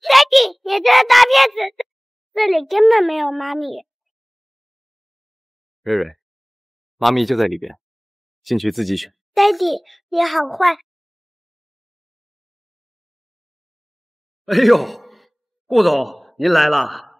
Daddy，你这个大骗子，这里根本没有妈咪。瑞瑞，妈咪就在里边，进去自己选。Daddy，你好坏。哎呦，顾总，您来了。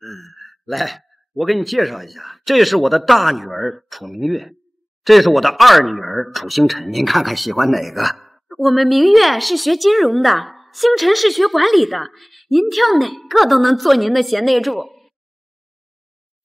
嗯，来，我给你介绍一下，这是我的大女儿楚明月，这是我的二女儿楚星辰，您看看喜欢哪个？我们明月是学金融的。星辰是学管理的，您挑哪个都能做您的贤内助。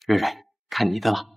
瑞瑞，看你的了。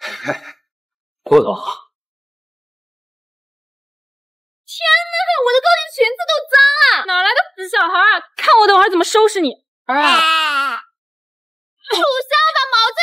郭总，天哪，我的高定裙子都脏了，哪来的死小孩？看我等会儿怎么收拾你！啊！楚萧，把毛巾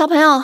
小朋友，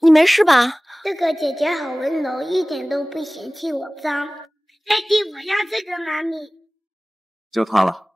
你没事吧？这个姐姐好温柔，一点都不嫌弃我脏。爹地，我要这个妈咪。就它了。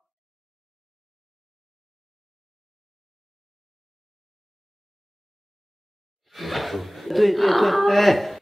对对对，哎，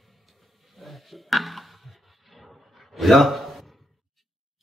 不行？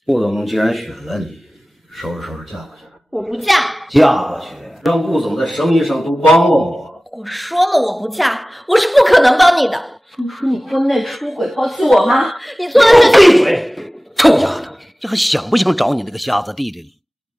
顾总既然选了你，收拾收拾嫁过去。我不嫁。嫁过去，让顾总在生意上多帮帮我。我说了，我不嫁，我是不可能帮你的。你说你婚内出轨，抛弃我妈，你做的是……闭嘴，臭丫头，你还想不想找你那个瞎子弟弟了？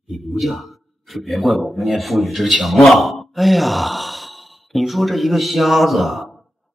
你不嫁，就别怪我不念父女之情了。哎呀，你说这一个瞎子，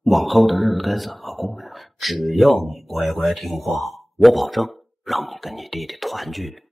往后的日子该怎么过呀？只要你乖乖听话，我保证让你跟你弟弟团聚。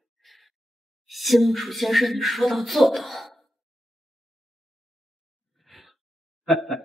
希望楚先生，你说到做到。哈哈，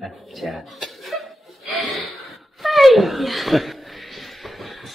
来钱。哎呀，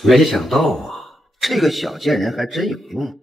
没想到啊，这个小贱人还真有用。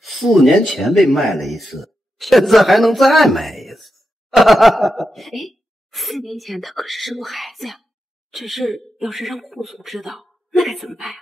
四年前被卖了一次，现在还能再卖一次。哎，四年前他可是生过孩子呀。这事要是让顾总知道，那该怎么办呀？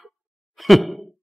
哼，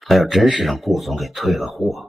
他要真是让顾总给退了货。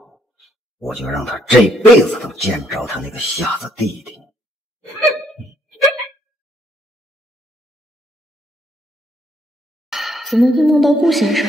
我就让他这辈子都见不着他那个瞎子弟弟。怎么会梦到顾先生？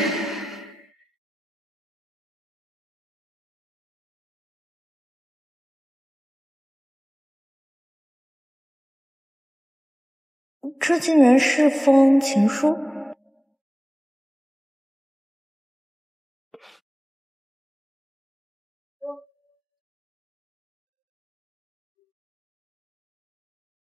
这竟然是封情书。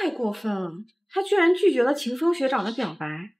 太过分了！他居然拒绝了秦风学长的表白。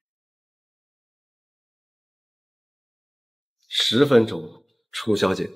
十分钟，楚小姐，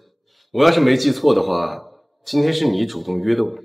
我要是没记错的话，今天是你主动约的我，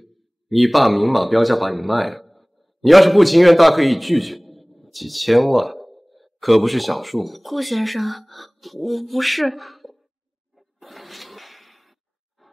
你爸明码标价把你卖了，你要是不情愿，大可以拒绝。几千万可不是小数目。顾先生，我不是。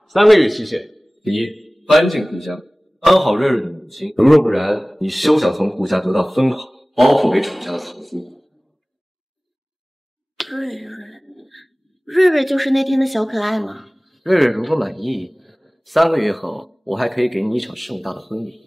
三个月期限，你，搬进顾家。安好瑞瑞的母亲，若不然，你休想从顾家得到分毫，包括给楚家的藏书。瑞瑞，瑞瑞就是那天的小可爱吗？瑞瑞如果满意，三个月后我还可以给你一场盛大的婚礼。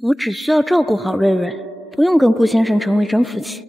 我只需要照顾好瑞瑞，不用跟顾先生成为真夫妻，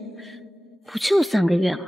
不就三个月吗？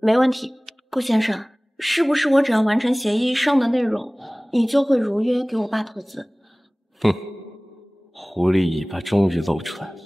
没问题，顾先生，是不是我只要完成协议上的内容，你就会如约给我爸投资？哼，狐狸尾巴终于露出来了。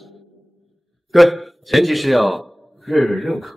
对，前提是要瑞瑞认可。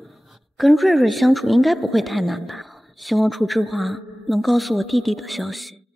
跟瑞瑞相处应该不会太难吧？希望楚之华能告诉我弟弟的消息。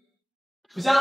楚香，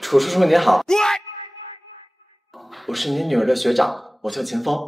楚叔叔您好，我是您女儿的学长，我叫秦风。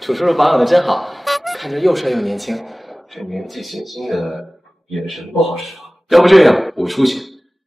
楚叔叔保养的真好。看着又帅又年轻，这年纪轻轻的眼神不好使啊！要不这样，我出去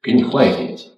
给你换一副眼镜。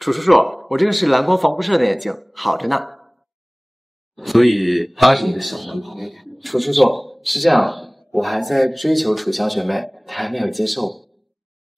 楚叔叔，我这个是蓝光防辐射的眼镜，好着呢。所以他是你的小男朋友？楚叔叔是这样，我还在追求楚香学妹，她还没有接受我。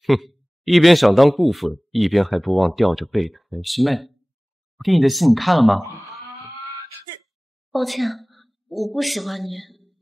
哼，一边想当顾夫人，一边还不忘吊着备胎。师妹，我给你的信你看了吗？抱歉，我不喜欢你。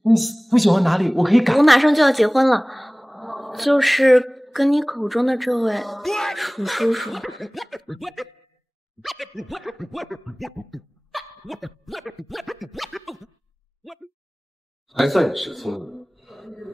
你不喜欢哪里，我可以改。我马上就要结婚了，就是跟你口中的这位楚叔叔。还算你是聪明。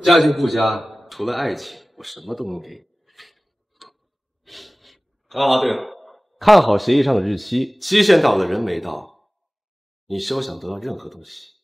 嫁进顾家，除了爱情，我什么都能给你。啊，对了，看好协议上的日期，期限到了，人没到，你休想得到任何东西。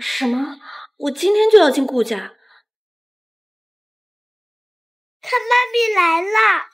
什么？我今天就要进顾家？他妈咪来了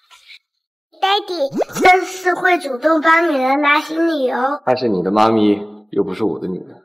，Daddy，这次会主动帮女人拿行李哦。她是你的妈咪，又不是我的女人。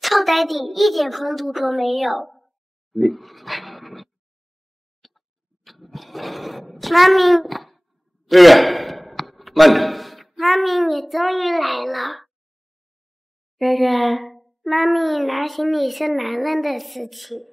臭 Daddy，一点风度都没有。你，妈咪，瑞瑞，慢点。妈咪，你终于来了。瑞瑞。妈咪拿行李是男人的事情，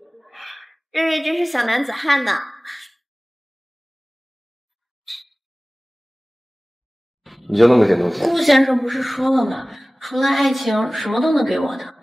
瑞瑞真是小男子汉呢。你就那么点东西？顾先生不是说了吗？除了爱情，什么都能给我的。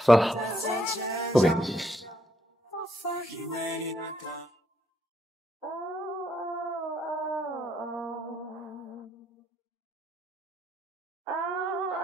算了，不给你机。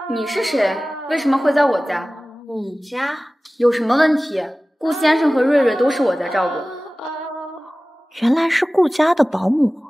你是谁？为什么会在我家？你家有什么问题？顾先生和瑞瑞都是我在照顾。原来是顾家的保姆。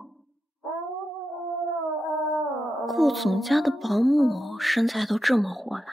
顾总家的保姆身材都这么火辣。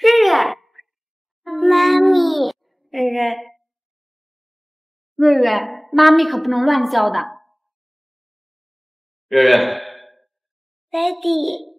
瑞瑞，妈咪，瑞瑞，瑞瑞，妈咪可不能乱叫的。瑞瑞，Daddy。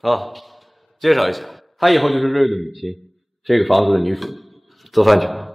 啊，介绍一下，她以后就是瑞瑞的母亲，这个房子的女主，做饭去吧。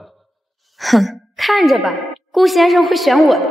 哼，看着吧，顾先生会选我的。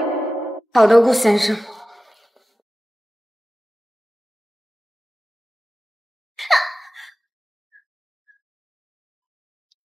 好的，顾先生。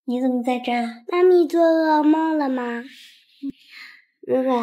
你怎么在这？妈咪做噩梦了吗？瑞瑞，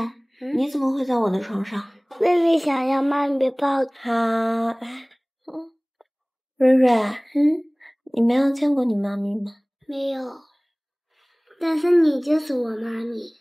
你怎么会在我的床上？瑞瑞想要妈咪抱他。瑞瑞，嗯，你没有见过你妈咪吗？没有，但是你就是我妈咪。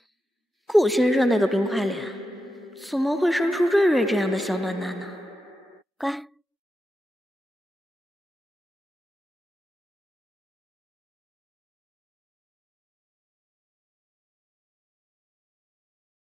顾先生那个冰块脸，怎么会生出瑞瑞这样的小暖男呢？乖。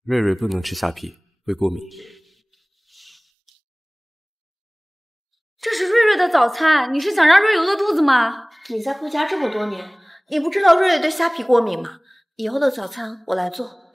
瑞瑞不能吃虾皮，会过敏。的早餐，你是想让瑞瑞饿肚子吗？你在顾家这么多年，你不知道瑞瑞对虾皮过敏吗？以后的早餐我来做。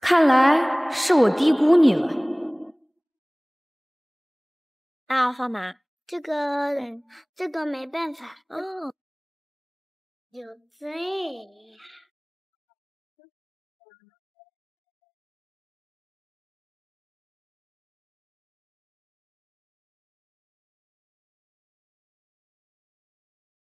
看来是我低估你了。那要放哪？这个，这个没办法。嗯，就这样。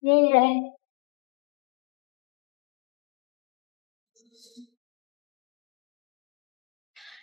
瑞瑞，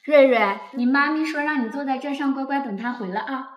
瑞瑞，你妈咪说让你坐在这上乖乖等她回来啊。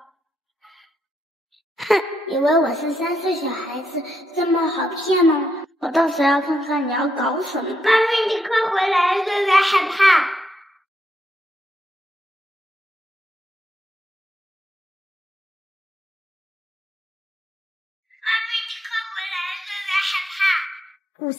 哼，以为我是三岁小孩子这么好骗吗？我到时要看看你要搞什么。妈咪，你快回来，瑞瑞害怕。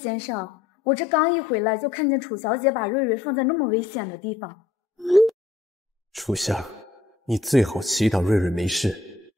先生，我这刚一回来，就看见楚小姐把瑞瑞放在那么危险的地方。楚夏，你最好祈祷瑞瑞没事。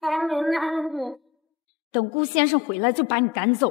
妈咪，妈咪，等顾先生回来就把你赶走。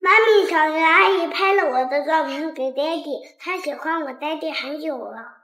妈咪，小鱼阿姨拍了我的照片给爹地，她喜欢我爹地很久了。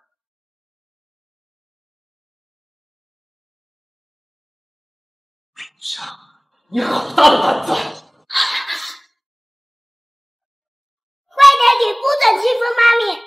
你好大的胆子！坏蛋，你不准欺负妈咪！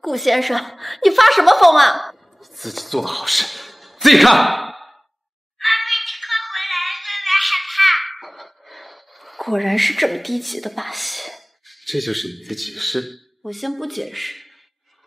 顾先生，你发什么疯啊？自己做的好事，自己看。妈咪，你快回来，瑞瑞害怕。果然是这么低级的把戏。这就是你的解释？我先不解释，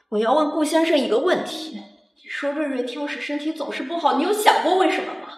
我要问顾先生一个问题：你说瑞瑞挑食，身体总是不好，你有想过为什么吗？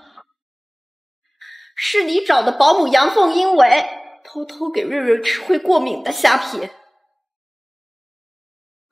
是你找的保姆阳奉阴违，偷偷给瑞瑞吃会过敏的虾皮。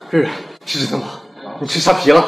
瑞瑞，是真的吗？你吃虾皮了？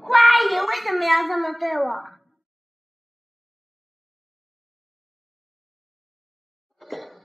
顾阿姨为什么要这么对我？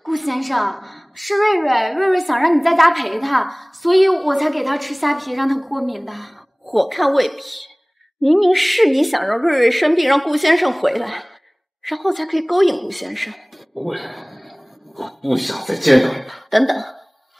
顾先生，是瑞瑞，瑞瑞想让你在家陪他，所以我才给他吃虾皮，让他过敏的。我看未必，明明是你想让瑞瑞生病，让顾先生回来，然后才可以勾引顾先生。我我不想再见到你。等等，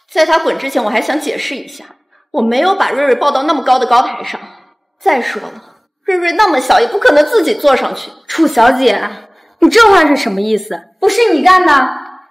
在他滚之前，我还想解释一下，我没有把瑞瑞抱到那么高的高台上。再说了，瑞瑞那么小，也不可能自己坐上去。楚小姐，你这话是什么意思？不是你干的，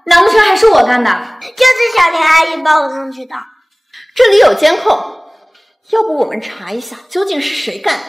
难不成还是我干的？就是小林阿姨抱我上去的。这里有监控，要不我们查一下究竟是谁干的？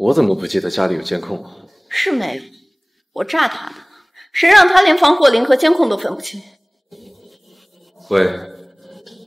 我怎么不记得家里有监控啊？是没有，我炸他的，谁让他连防火铃和监控都分不清？喂，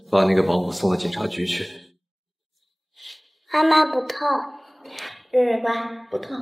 把那个保姆送到警察局去。妈妈不痛，瑞瑞乖，不痛。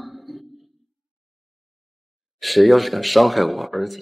谁要是敢伤害我儿子，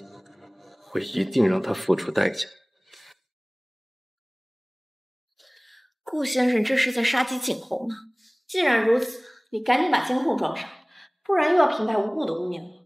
我一定让他付出代价。顾先生这是在杀鸡儆猴呢。既然如此，你赶紧把监控装上，不然又要平白无故的污蔑我。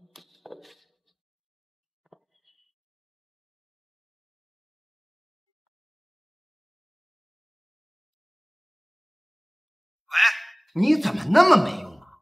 你怎么那么没用啊？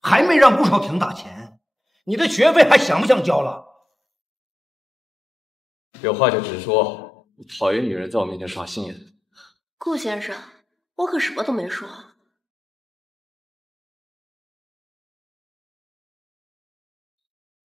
还没让顾少廷打钱，你的学费还想不想交了？有话就直说，我讨厌女人在我面前耍心眼。顾先生，我可什么都没说。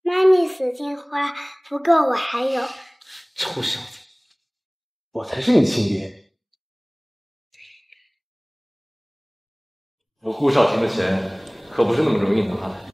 妈咪死金花，不够我还有。臭小子，我才是你亲爹。我顾少廷的钱可不是那么容易拿的，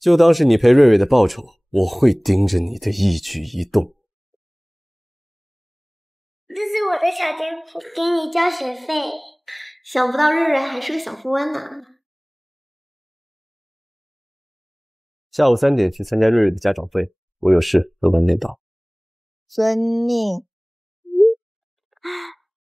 就当是你陪瑞瑞的报酬，我会盯着你的一举一动。这是我的小金库，给你交学费。想不到瑞瑞还是个小富翁呢。下午三点去参加瑞瑞的家长会，我有事和晚点到。遵命。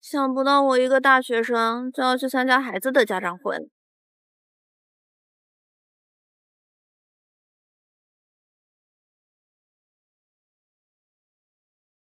想不到我一个大学生就要去参加孩子的家长会了。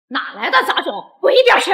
哪来的杂种，滚一边去！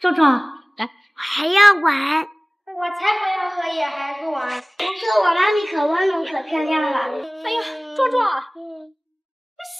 壮壮，来，还要玩？我才不要和野孩子玩！不是我妈咪可温柔可漂亮了。哎呀，壮壮，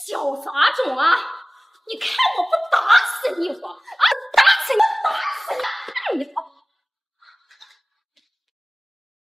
小杂种啊！你看我不打死你不？啊，打死你，打死你！你跑！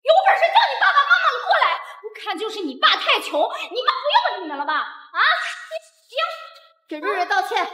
有本事叫你爸爸妈妈过来！我看就是你爸太穷，你妈不要你们了吧？啊！行，给瑞瑞道歉。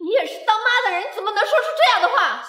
你也是当妈的人，怎么能说出这样的话？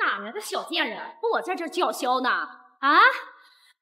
这哪来的小贱人，我在这叫嚣呢？啊，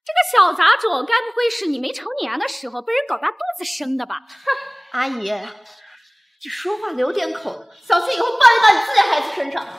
这个小杂种，该不会是你没成年的时候被人搞大肚子生的吧？哼，阿姨，你说话留点口子，小心以后报应到你自己孩子身上。妈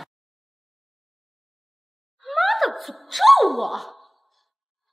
的，诅咒我！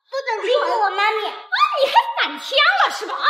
不准欺负我妈咪！啊，你还反天了是吧？啊！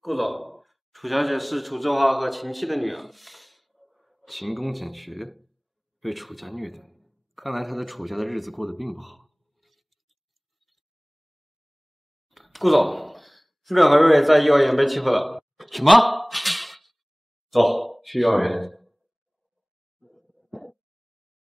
顾总，楚小姐是楚之华和秦七的女儿，勤工俭学，被楚家虐待，看来她在楚家的日子过得并不好。顾总，朱亮和瑞瑞在幼儿园被欺负了。什么？走去幼儿园，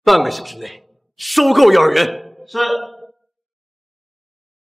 半个小时内收购幼儿园。是。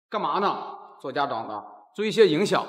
干嘛呢？做家长的，注意些影响。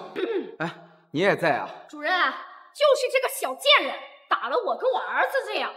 哎。你也在啊，主任，就是这个小贱人打了我跟我儿子这样，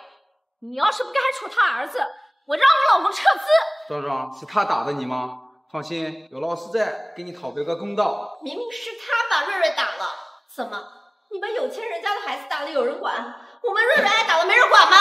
你要是不开除他儿子，我让我老公撤资。壮壮，是他打的你吗？放心，有老师在，给你讨回个公道。明明是他把瑞瑞打了，怎么你们有钱人家的孩子打了有人管，我们瑞瑞挨打了没人管吗？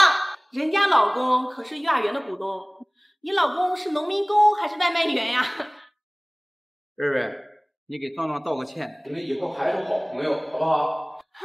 人家老公可是幼儿园的股东，你老公是农民工还是外卖员呀？瑞瑞，你给壮壮道个歉，你们以后还是好朋友，好不好？哼，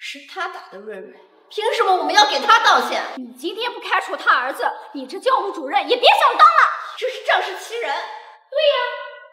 是他打的瑞瑞，凭什么我们要给他道歉？你今天不开除他儿子，你这教务主任也别想当了。这是仗势欺人。对呀，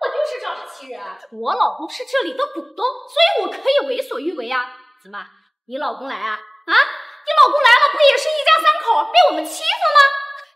我就是仗势欺人。我老公是这里的股东，所以我可以为所欲为啊。怎么，你老公来啊？啊，你老公来了，不也是一家三口被我们欺负吗？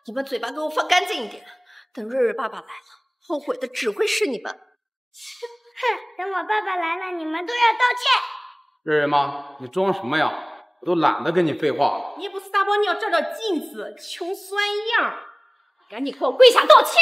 你们嘴巴给我放干净一点，等瑞瑞爸爸来了，后悔的只会是你们。哼，等我爸爸来了，你们都要道歉。瑞瑞妈，你装什么呀？我都懒得跟你废话。你不是大宝你要照照镜子，穷酸样。赶紧给我跪下道歉，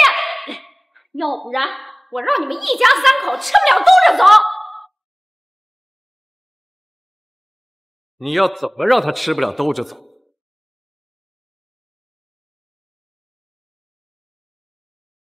要不然我让你们一家三口吃不了兜着走。你要怎么让他吃不了兜着走？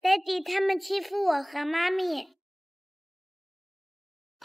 爹地，他们欺负我和妈咪。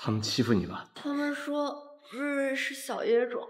他们欺负你了？他们说瑞瑞是小野种，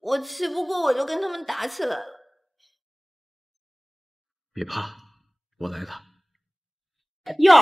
我气不过，我就跟他们打起来了。别怕，我来了。哟，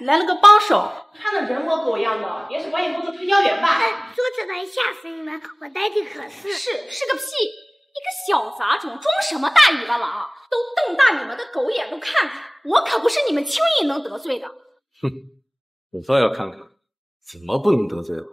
来了个帮手，看的人模狗样的，也是保险公司推销员吧？哎，说起来吓死你们，我爹地可是是是个屁！你个小杂种，装什么大尾巴狼？都瞪大你们的狗眼都看看，我可不是你们轻易能得罪的。哼，我倒要看看，怎么不能得罪了？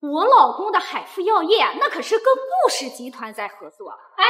我老公的海富药业那可是跟顾氏集团在合作。哎，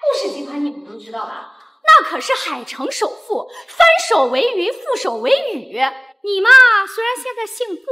顾氏集团你们都知道吧？那可是海城首富，翻手为云，覆手为雨。你嘛，虽然现在姓顾，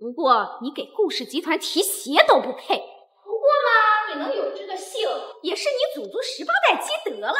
不过你给顾氏集团提鞋都不配。不过嘛，你能有这个姓，也是你祖宗十八代积德了。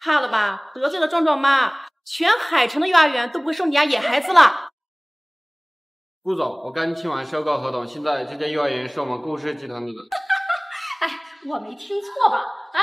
怕了吧？得罪了壮壮妈，全海城的幼儿园都不会收你家野孩子了。顾总，我刚签完收购合同，现在这家幼儿园是我们顾氏集团的。哎，我没听错吧？啊，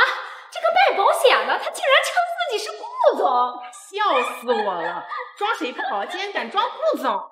这个卖保险的，他竟然称自己是顾总，笑死我了！装谁不好，竟然敢装顾总！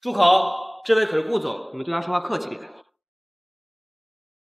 住口！这位可是顾总，你们对他说话客气点。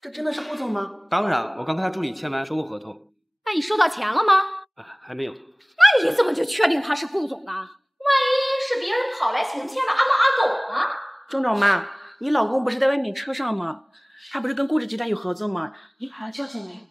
这真的是顾总吗？当然，我刚跟他助理签完收购合同。那你收到钱了吗？啊，还没有。那你怎么就确定他是顾总呢？万一是别人跑来行骗的阿猫阿狗呢？壮壮妈，你老公不是在外面车上吗？他不是跟顾氏集团有合作吗？你把他叫进来，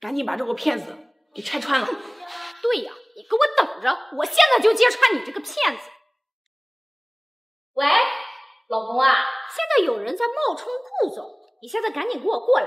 赶紧把这个骗子给拆穿了。对呀，你给我等着，我现在就揭穿你这个骗子。喂，老公啊，现在有人在冒充顾总，你现在赶紧给我过来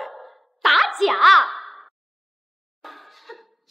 打假。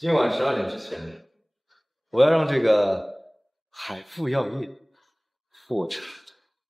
今晚十二点之前，我要让这个海富药业破产。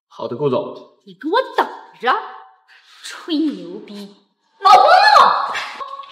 好的，顾总。你给我等着，吹牛逼！老公呢？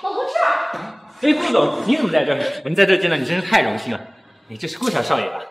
老公这儿。哎，顾总，你怎么在这儿？我们在这见到你真是太荣幸了。你这是顾小少爷吧？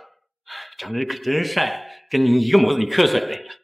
长得可真帅，跟您一个模子，你可帅了呀！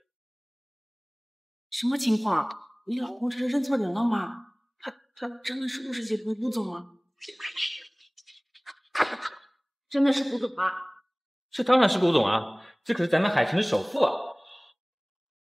什么情况？你老公这是认错人了吗？他他真的是顾氏集团的顾总吗？真的是顾总啊？这当然是顾总啊！这可是咱们海城的首富啊！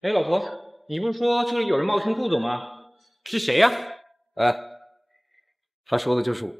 哎，老婆，你不是说这里有人冒充顾总吗？是谁呀？哎，他说的就是我。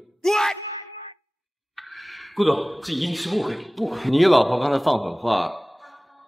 顾总，这一定是误会，误会。你老婆刚才放狠话，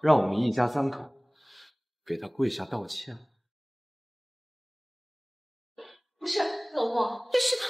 让我们一家三口给她跪下道歉。不是，老公，这是他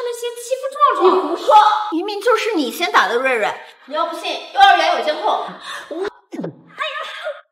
壮壮。你胡说，明明就是你先打的瑞瑞。你要不信，幼儿园有监控。我，哎呀，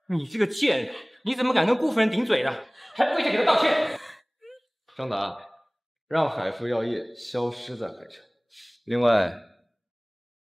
你这个贱人，你怎么敢跟顾夫人顶嘴的？还不跪下给她道歉？张达，让海富药业消失在海城。另外，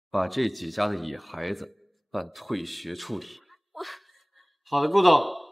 把这几家的野孩子办退学处理。我，好的，顾总。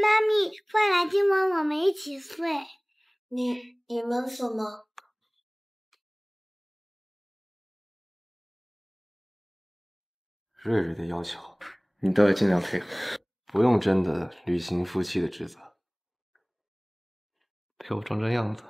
妈咪，快来，今晚我们一起睡。你你们怎么？瑞瑞的要求，你都要尽量配合，不用真的履行夫妻的职责，陪我装装样子。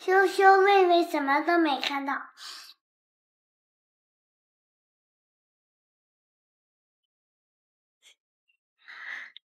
羞羞，瑞瑞什么都没看到。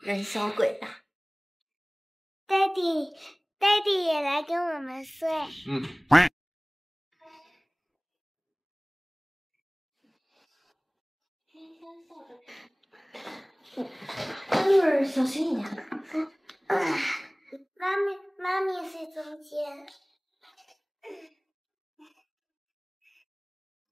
人小鬼大。爹地，爹地也来跟我们睡。嗯。小心一点。妈咪，妈咪睡中间。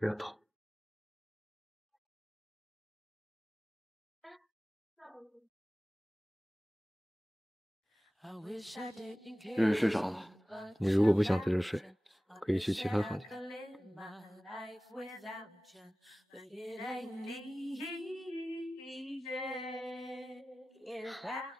不要动。瑞瑞睡着了，你如果不想在这睡，可以去其他房间。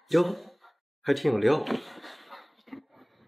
哟，还挺有料。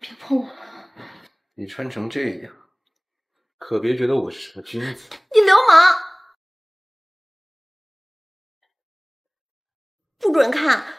别碰我！你穿成这样，可别觉得我是什么君子。你流氓！不准看！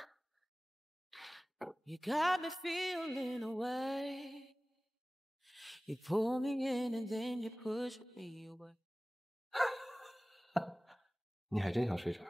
你还真想睡这儿？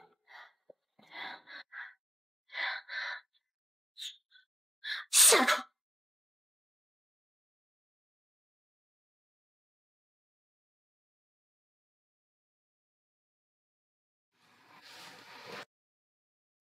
下床。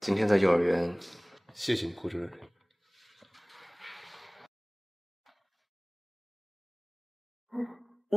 今天在幼儿园，谢谢你顾着瑞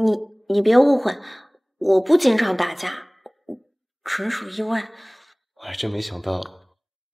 你你别误会，我不经常打架，纯属意外。我还真没想到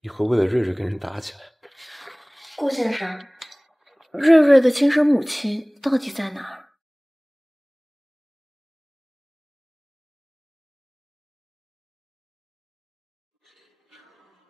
你会为了瑞瑞跟人打起来。顾先生，瑞瑞的亲生母亲到底在哪儿？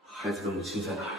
孩子的母亲在哪儿？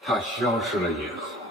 她消失了也好，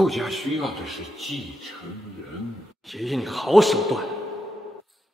顾家需要的是继承人。爷爷，你好手段！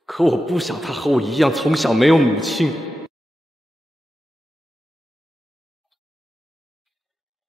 可我不想他和我一样，从小没有母亲。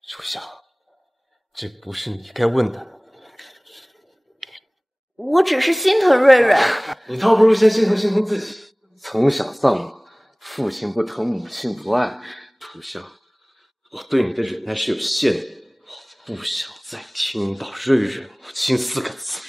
楚夏，这不是你该问的。我只是心疼瑞瑞。你倒不如先心疼心疼自己。从小丧母，父亲不疼，母亲不爱。楚夏，我对你的忍耐是有限的。我不想再听到“瑞瑞母亲”四个字。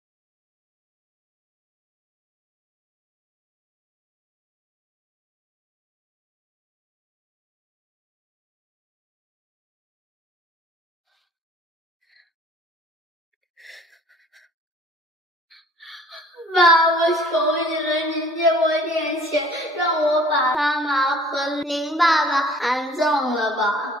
爸，我求你了，你借我点钱，让我把妈妈和林爸爸安葬了吧。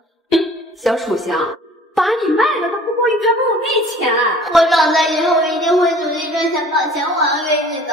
小楚香，把你卖了，那不过一块墓地钱。我长大以后一定会努力赚钱，把钱还给你的。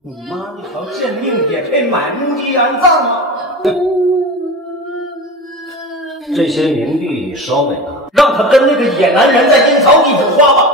你妈那条贱命也配买墓地安葬吗？这些冥币你烧给他，让他跟那个野男人在阴曹地府花吧。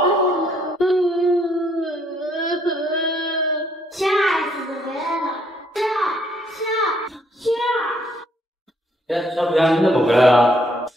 哎，小楚阳，你怎么回来了？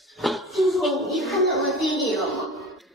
叔叔，你看见我弟弟了吗？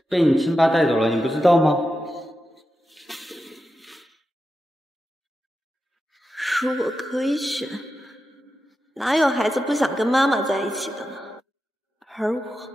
被你亲爸带走了，你不知道吗？如果可以选，哪有孩子不想跟妈妈在一起的呢？而我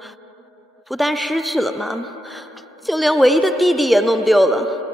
不但失去了妈妈，就连唯一的弟弟也弄丢了。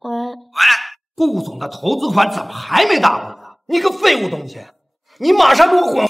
喂喂，顾总的投资款怎么还没打过来？你个废物东西，你马上给我滚回来！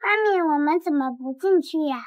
妈咪，我们怎么不进去呀？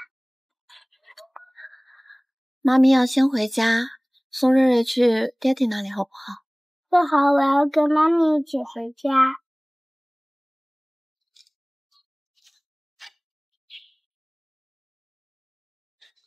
妈咪要先回家，送瑞瑞去爹地那里，好不好？不好，我要跟妈咪一起回家。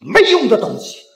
没用的东西！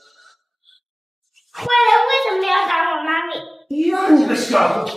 坏人为什么要打我妈咪？呀，你个小子！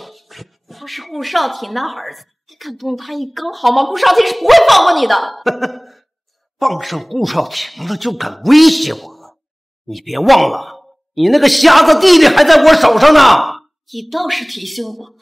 他是顾少廷的儿子，你敢动他一根毫毛，顾少廷是不会放过你的。傍上顾少廷了就敢威胁我了？你别忘了，你那个瞎子弟弟还在我手上呢。你倒是提醒我，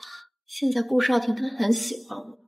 现在顾少廷他很喜欢我，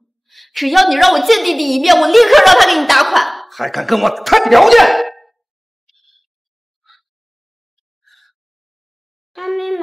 只要你让我见弟弟一面，我立刻让他给你打款。还敢跟我谈条件？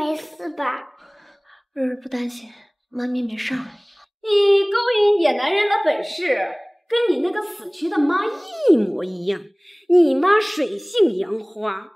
没事吧？瑞瑞不担心，妈咪没事儿。你勾引野男人的本事，跟你那个死去的妈一模一样。你妈水性杨花，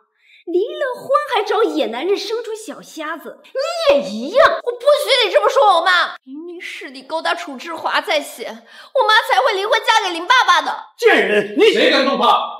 离了婚还找野男人生出小瞎子，你也一样。我不许你这么说我妈，明明是你勾搭楚志华在先，我妈才会离婚嫁给林爸爸的。贱人，你谁敢动他？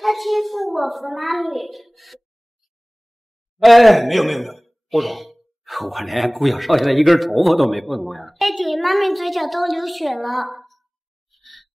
他欺负我和妈咪。哎，没有没有没有，顾总，我连顾小少爷的一根头发都没碰过呀。爹地，妈咪嘴角都流血了。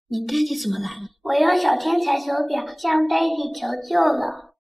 你爹地怎么来了？我用小天才手表向爹地求救了。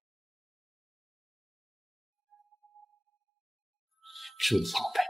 这么苍白，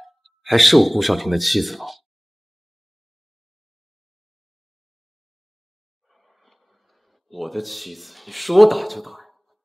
还是我顾少廷的妻子吗？我的妻子，你说打就打呀！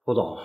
顾总，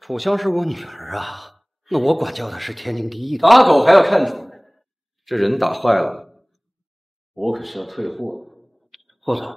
楚香是我女儿啊，那我管教她是天经地义的。打狗还要看主人，这人打坏了，我可是要退货的。顾总，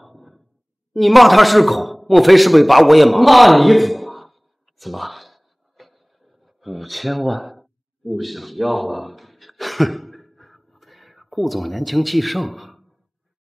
你骂他是狗，莫非是为把我也骂？骂你怎么了？怎么？五千万不想要了？哼，顾总年轻气盛啊，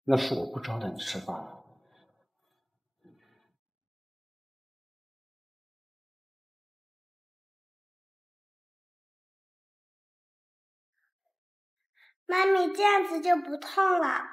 那是我不招待你吃饭妈咪，这样子就不痛了。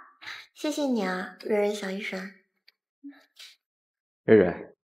谢谢你啊，瑞瑞小医生。瑞瑞，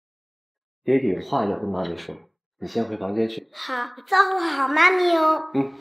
爹爹有话要跟妈咪说，你先回房间去。好，照顾好妈咪哦。嗯。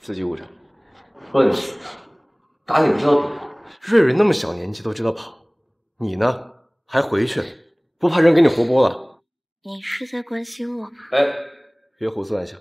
自己捂着。笨死的，打你不知道躲。瑞瑞那么小年纪都知道跑，你呢？还回去？不怕人给你活剥了？你是在关心我吗？哎，别胡思乱想。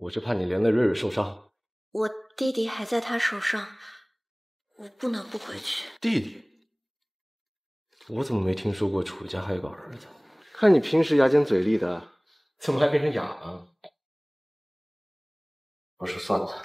我是怕你连累瑞瑞受伤。我弟弟还在他手上，我不能不回去。弟弟？我怎么没听说过楚家还有个儿子？看你平时牙尖嘴利的，怎么还变成哑了？我说算了。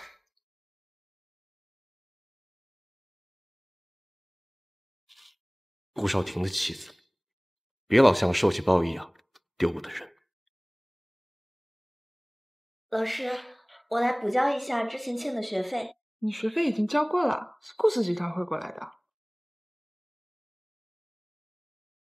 顾少廷的妻子，别老像个受气包一样丢我的人。老师，我来补交一下之前欠的学费。你学费已经交过了，是顾氏集团汇过来的。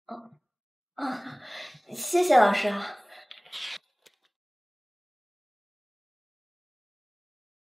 嗯，啊，谢谢老师啊。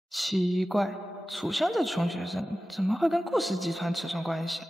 奇怪，楚香这穷学生怎么会跟顾氏集团扯上关系？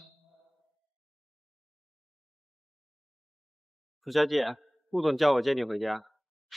楚小姐，顾总叫我接你回家。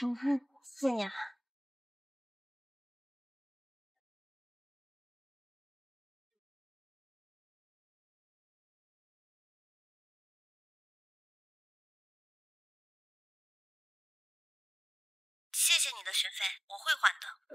嗯哼，谢谢你啊。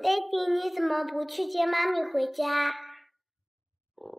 爹地，你怎么不去接妈咪回家？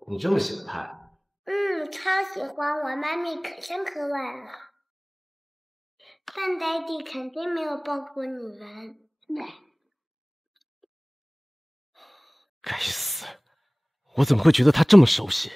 你这么喜欢他？嗯，超喜欢，我妈咪可生可软了。但爹地肯定没有抱过女人。该死，我怎么会觉得他这么熟悉？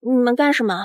你们干什么？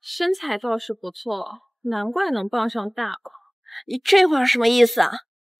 身材倒是不错，难怪能傍上大款。你这话什么意思啊？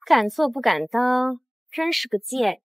敢做不敢当，真是个贱。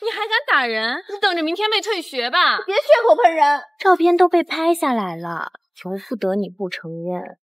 你还敢打人？你等着明天被退学吧！别血口喷人！照片都被拍下来了，由不得你不承认。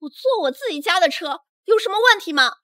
我坐我自己家的车，有什么问题吗？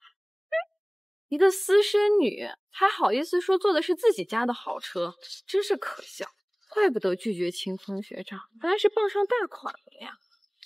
一个私生女还好意思说坐的是自己家的好车，真是可笑。怪不得拒绝清风学长，原来是傍上大款了呀！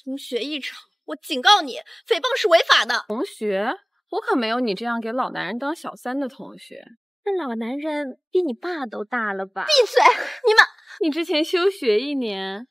同学一场，我警告你，诽谤是违法的。同学，我可没有你这样给老男人当小三的同学。那老男人比你爸都大了吧？闭嘴！你们，你之前休学一年，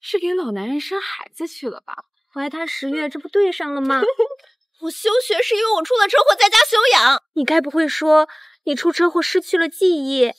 是给老男人生孩子去了吧？怀他十月，这不对上了吗？我休学是因为我出了车祸，在家休养。你该不会说你出车祸失去了记忆？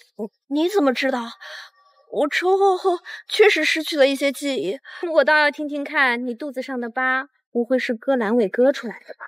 你怎么知道？我车祸后 确实失去了一些记忆。我倒要听听看，你肚子上的疤不会是割阑尾割出来的吧？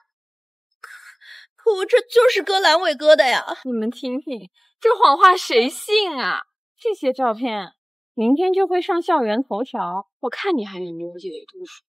可我这就是割阑尾割的呀！你们听听，这谎话谁信啊？这些照片明天就会上校园头条，我看你还能不能记得读书？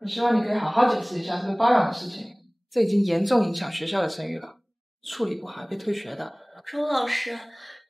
我希望你可以好好解释一下这个包养的事情，这已经严重影响学校的声誉了，处理不好被退学的。周老师，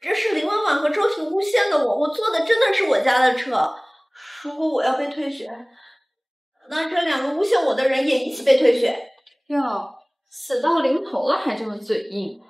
这是林婉婉和周婷诬陷的我，我坐的真的是我家的车。如果我要被退学，那这两个诬陷我的人也一起被退学。哟，死到临头了还这么嘴硬？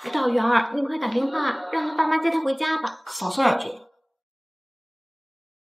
辅导员儿，你快打电话让他爸妈接他回家吧。少说两句。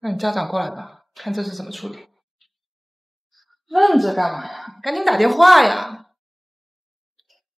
让你家长过来吧，看这事怎么处理。愣着干嘛呀？赶紧打电话呀！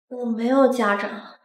我没有家长。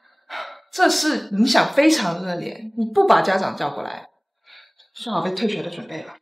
这是影响非常恶劣，你不把家长叫过来，做好被退学的准备了。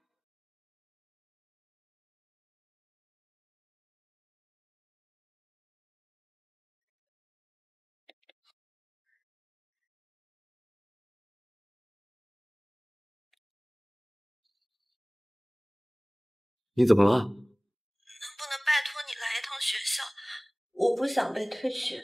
你怎么了？能不能拜托你来一趟学校？我不想被退学。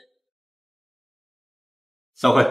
散会。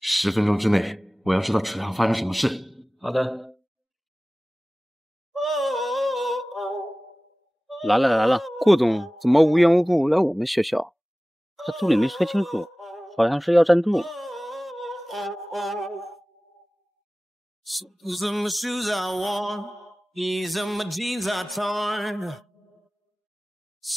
十分钟之内，我要知道车上发生什么事。好的。来了来了，顾总怎么无缘无故来我们学校？他助理没说清楚，好像是要赞助。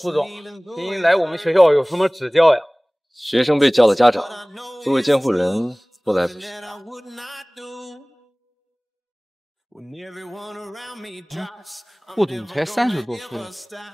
顾总，您来我们学校有什么指教呀？学生被叫了家长，作为监护人不来不行。顾总才三十多岁，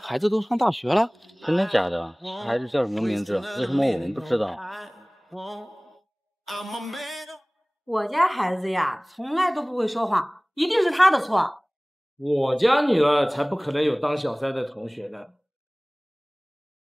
孩子都上大学了，真的假的？孩子叫什么名字？为什么我们不知道？我家孩子呀，从来都不会说谎，一定是他的错。我家女儿才不可能有当小三的同学呢。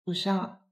不像，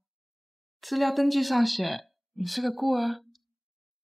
资料登记上写你是个孤儿。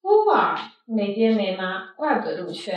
孤儿，没爹没妈，怪不得这么缺。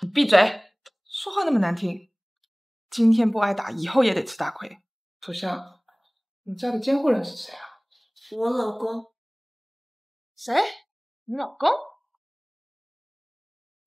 你闭嘴，说话那么难听。今天不挨打，以后也得吃大亏。楚香，你家的监护人是谁啊？我老公。谁？你老公？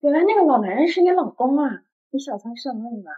原来那个老男人是你老公啊！你小三上位了，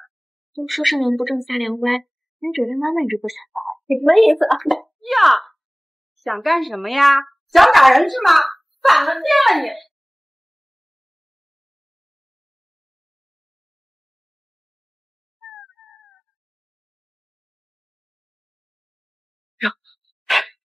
都说上梁不正下梁歪，你只对妈妈一直不想你什么意思啊？呀，想干什么呀？想打人是吗？反了天了你！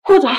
顾总，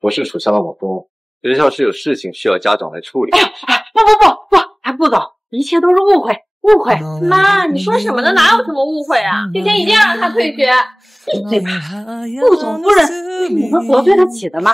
我是楚香的老公，学校是有事情需要家长来处理。哎哎，不不不不，哎，顾总，一切都是误会，误会。妈，你说什么呢？哪有什么误会啊？今天一定要让他退学。闭嘴吧，顾总夫人，你们得罪得起的吗？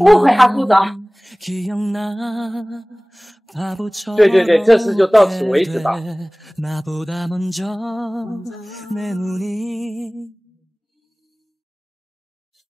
误会啊，顾总。对对对，这事就到此为止吧。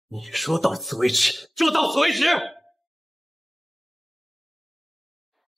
你说到此为止，就到此为止。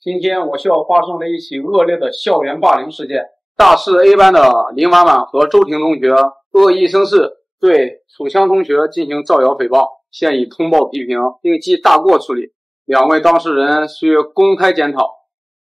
今天我校发生了一起恶劣的校园霸凌事件，大四 A 班的林婉婉和周婷同学恶意生事，对楚香同学进行造谣诽谤，现已通报批评，并记大过处理。两位当事人需公开检讨，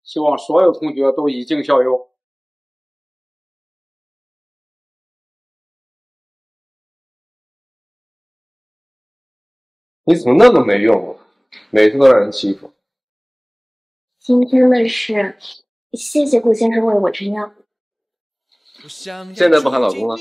希望所有同学都以儆效尤。你怎么那么没用啊？每次都让人欺负。今天的事，谢谢顾先生为我撑腰。现在不喊老公了？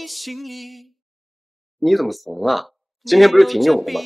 你怎么怂了？今天不是挺勇的吗？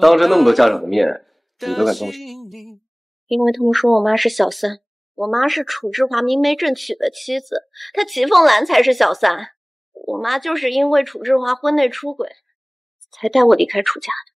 当着那么多家长的面，你都敢动手？因为他们说我妈是小三，我妈是楚志华明媒正娶的妻子，她齐凤兰才是小三。我妈就是因为楚志华婚内出轨，才带我离开楚家的。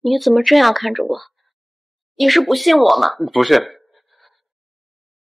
你怎么这样看着我？你是不信我吗？不是，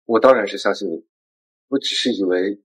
我当然是相信你，我只是以为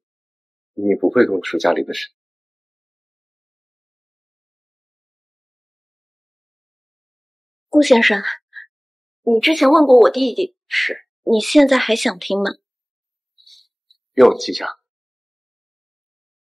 你不会跟我说家里的事。顾先生，你之前问过我弟弟是，你现在还想听吗？又记下。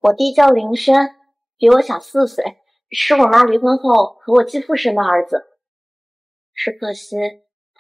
我弟叫林轩，比我小四岁，是我妈离婚后和我继父生的儿子。只可惜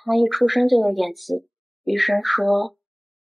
他一出生就有眼疾，医生说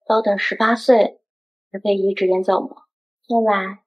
要等十八岁才可以移植眼角膜。后来。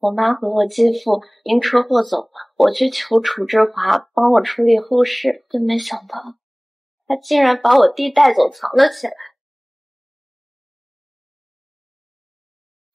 我妈和我继父因车祸走了，我去求楚志华帮我处理后事，但没想到他竟然把我弟带走藏了起来。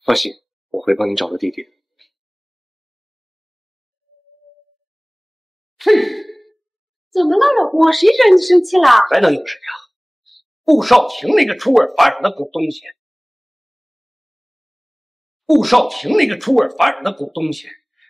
放心，我会帮你找到弟弟。哼，怎么了，老公？谁惹你生气了？还能有谁呀？顾少廷那个出尔反尔的狗东西！顾少廷那个出尔反尔的狗东西，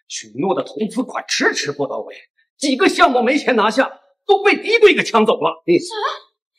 许诺的投资款迟迟不到位，几个项目没钱拿下，都被敌对给抢走了。你啊？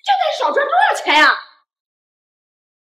这得少赚多少钱呀？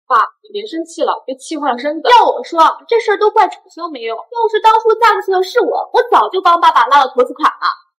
爸，你别生气了，别气坏了身子。要我说，这事儿都怪楚萧没用。要是当初嫁过去的是我，我早就帮爸爸拉了投资款了。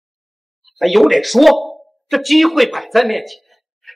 还有脸说？这机会摆在面前，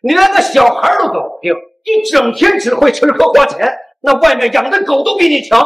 你连个小孩都搞不定，你整天只会吃喝花钱，那外面养的狗都比你强。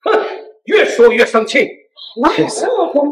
哼，越说越生气。老公，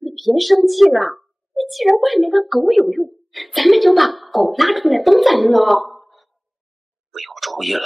你别生气了。那既然外面的狗有用，咱们就把狗拉出来帮咱们喽。我有主意了。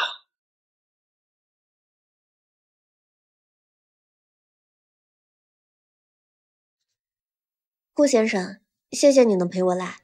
顾先生，谢谢你能陪我来。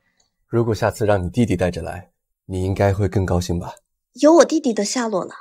如果下次让你弟弟带着来，你应该会更高兴吧？有我弟弟的下落了。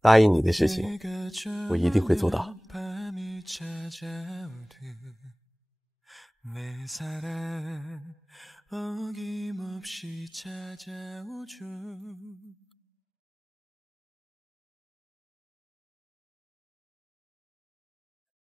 答应你的事情，我一定会做到。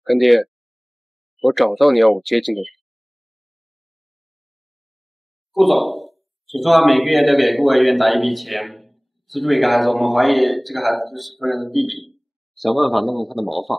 干爹，我找到你要我接近的人。顾总，楚总每个月都给孤儿院打一笔钱。资助一个孩子，我们怀疑这个孩子就是夫人的弟弟，想办法弄弄他的毛发，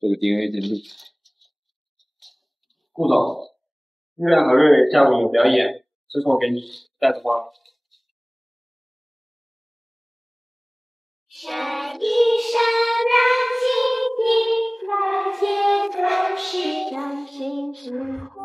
做个 DNA 鉴定。顾总，月亮和瑞瑞下午有表演，这是我给你带的花。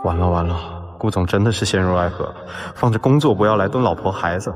完了完了，顾总真的是陷入爱河，放着工作不要来蹲老婆孩子。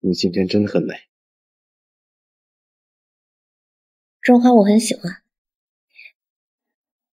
你今天真的很美，这花我很喜欢。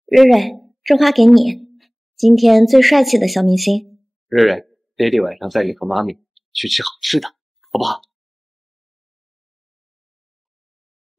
瑞瑞，这花给你，今天最帅气的小明星。瑞瑞，爹地晚上带你和妈咪去吃好吃的，好不好？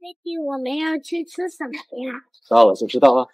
爹地，我们要去吃什么呀？到了就知道了。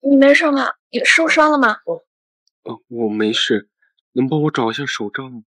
你没事吗？你受伤了吗？哦，我没事，能帮我找一下手杖吗？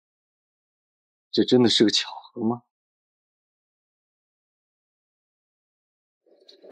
这真的是个巧合吗？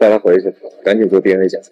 带他回去，赶紧做 DNA 检测。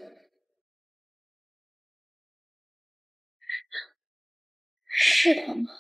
是他吗？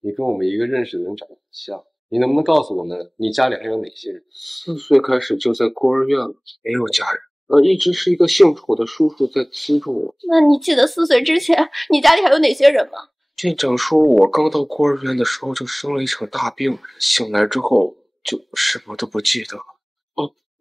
你跟我们一个认识的人长得很像，你能不能告诉我们，你家里还有哪些人？四岁开始就在孤儿院了，没有家人。呃，一直是一个姓楚的叔叔在资助我。那你记得四岁之前你家里还有哪些人吗？店长说，我刚到孤儿院的时候就生了一场大病，醒来之后就什么都不记得了。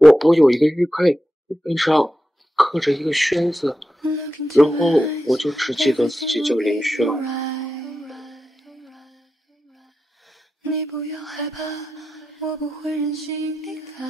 哦，我我有一个玉佩，玉佩上刻着一个轩字，然后我就只记得自己叫林轩。我不会任性离开。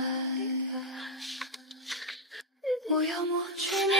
我要抹去你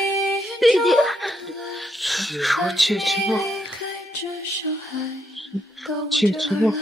弟弟，只说戒指吗？戒指吗？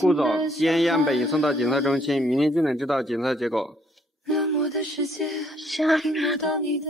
顾总，建议安排移送到检测中心，明天就能知道检测结果。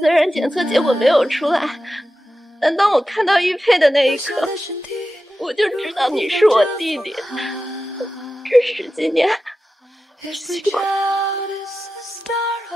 虽然检测结果没有出来，但当我看到玉佩的那一刻，我就知道你是我弟弟。这十几年。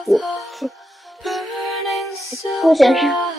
我，顾先生，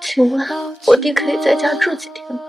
请问我弟可以在家住几天吗？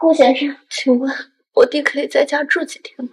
顾先生，请问我弟可以在家住几天吗？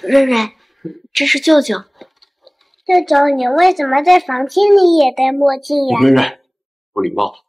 瑞瑞，这是舅舅。舅舅，你为什么在房间里也戴墨镜呀？瑞瑞，不礼貌。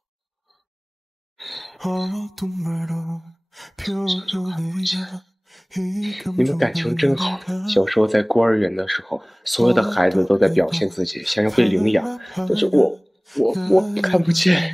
你们感情真好。小时候在孤儿院的时候，所有的孩子都在表现自己，想要被领养，但是我我我看不见，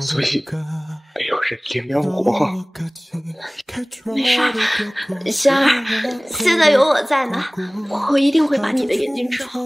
所以没有人领养我。没事儿，仙儿，现在有我在呢，我一定会把你的眼睛治好。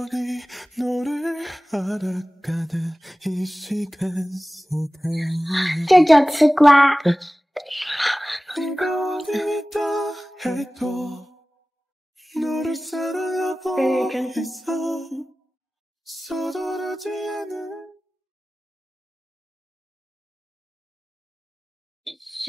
这叫吃瓜。轩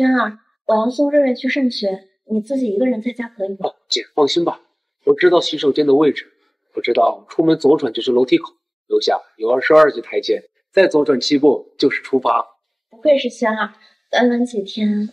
儿，我要送瑞瑞去上学，你自己一个人在家可以吗？姐，放心吧，我知道洗手间的位置，我知道出门左转就是楼梯口，楼下有二十二级台阶，再左转七步就是厨房。不愧是轩儿，短短几天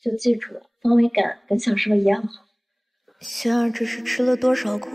就记住了，方位感跟小时候一样好。轩儿这是吃了多少苦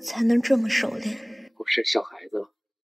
才能这么熟练？我是小孩子了，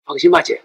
放心吧，姐。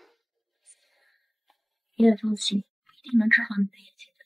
你也放心，一定能治好你的眼睛的。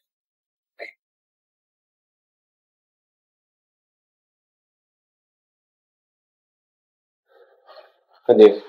安宁，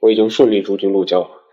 我已经顺利住进陆家了，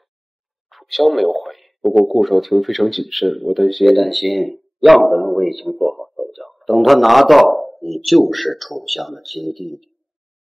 楚萧没有怀疑，不过顾少廷非常谨慎，我担心。别担心，样本我已经做好手脚，等他拿到，你就是楚香的亲弟弟。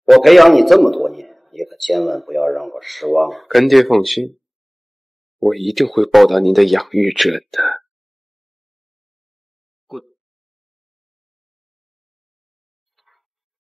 我培养你这么多年，你可千万不要让我失望啊！干爹放心，我一定会报答您的养育之恩的。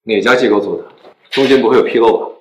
哪家机构做的？中间不会有纰漏吧？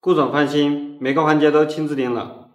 顾总放心，每个环节都亲自盯了。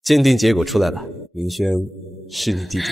鉴定结果出来了，明轩是你弟弟。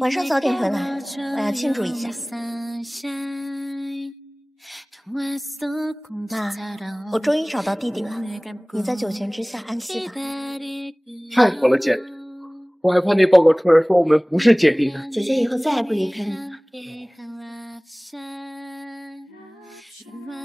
晚上早点回来，我要庆祝一下。妈，我终于找到弟弟了，你在九泉之下安息吧。太好了，姐，我还怕那报告出来说我们不是姐弟呢。姐姐以后再也不离开你了。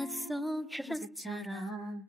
饭。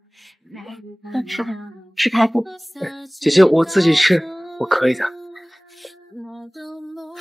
要吃饭，吃排骨。姐姐，我自己吃，我可以的。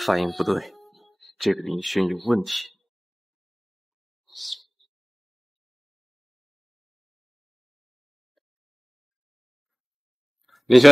反应不对，这个林轩有问题。林轩，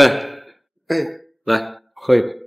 哎，来喝一杯。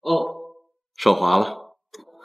哦，手滑了。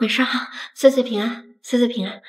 没事哈，岁岁平安，岁岁平安。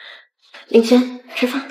林轩，吃饭。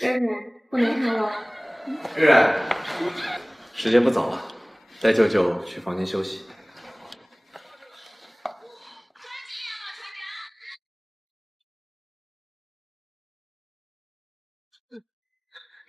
瑞瑞，不能看了。瑞瑞，时间不早了，带舅舅去房间休息。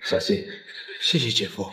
小心，谢谢姐夫。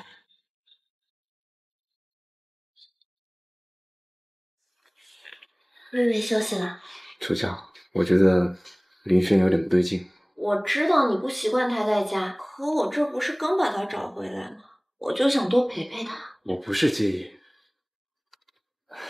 妹妹休息了。楚乔，我觉得林轩有点不对劲。我知道你不习惯他在家，可我这不是刚把他找回来吗？我就想多陪陪他。我不是介意，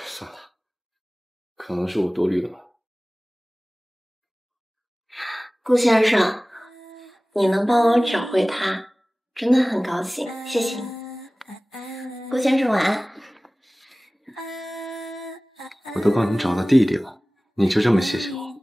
算了，可能是我多虑了吧。顾先生，你能帮我找回他，真的很高兴，谢谢你，顾先生晚安。我都帮你找到弟弟了，你就这么谢谢我？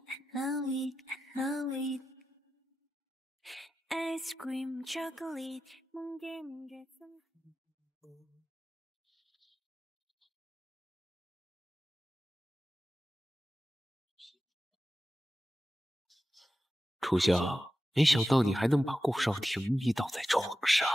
初夏，没想到你还能把顾少廷迷倒在床上。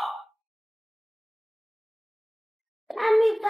妈咪吧，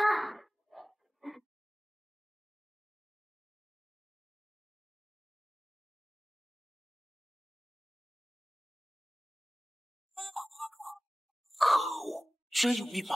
可恶，居然有密码！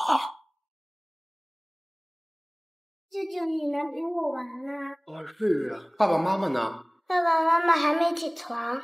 舅舅你能陪我玩吗？啊，是啊，爸爸妈妈呢？爸爸妈妈还没起床。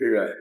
日日，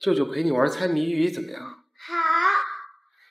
舅舅陪你玩猜谜语怎么样？好，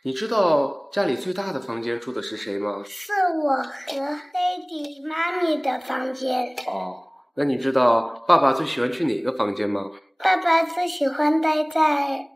你知道家里最大的房间住的是谁吗？是我和爹地妈咪的房间。哦，那你知道爸爸最喜欢去哪个房间吗？爸爸最喜欢待在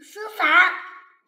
书房。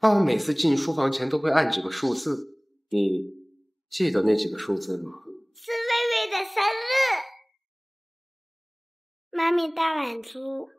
爸爸每次进书房前都会按几个数字，你记得那几个数字吗？是薇薇的生日。妈咪大懒猪，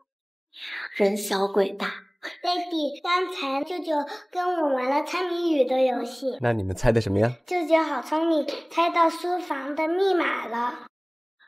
人小鬼大。爹地，刚才舅舅跟我玩了猜谜语的游戏，那你们猜的什么呀？舅舅好聪明，猜到书房的密码了。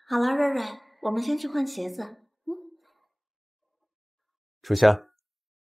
好了，瑞瑞，我们先去换鞋子。嗯初夏，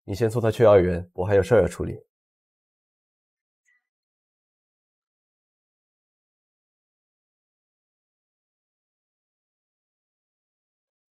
你先送他去幼儿园，我还有事儿要处理。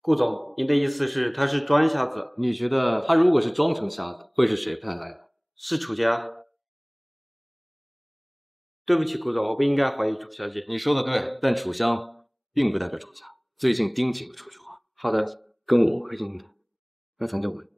顾总，您的意思是他是装瞎子？你觉得他如果是装成瞎子，会是谁派来的？是楚家。对不起，顾总，我不应该怀疑楚小姐。你说的对，但楚香并不代表楚家。最近盯紧了楚菊花。好的，跟我回京的，那咱就稳。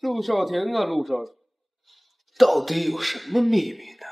陆少廷啊，陆少廷，到底有什么秘密呢？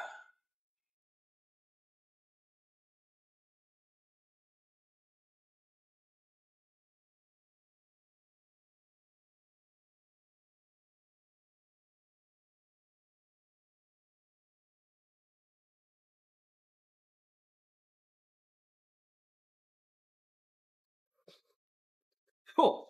嚯，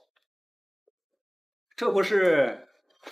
这不是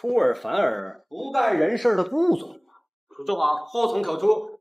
出尔反尔、不干人事的顾总吗？楚州话祸从口出。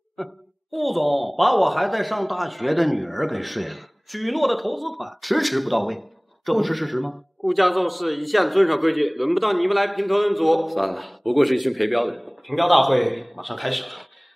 顾总把我还在上大学的女儿给睡了，许诺的投资款迟迟不到位，这不是事实吗？顾家做事一向遵守规矩，轮不到你们来评头论足。算了，不过是一群陪镖的人。评标大会马上开始了，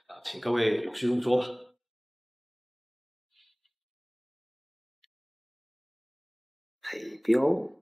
啊，请各位有序入座吧。陪镖。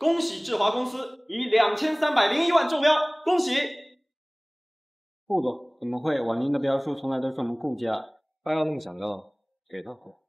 恭喜志华公司以两千三百零一万中标，恭喜！顾总，怎么会？婉玲的标书从来都是我们顾家。他要那么想要，给他活。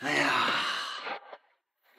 哎呀，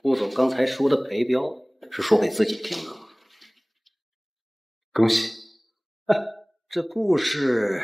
顾总刚才说的陪标是说给自己听的吗？恭喜！这故事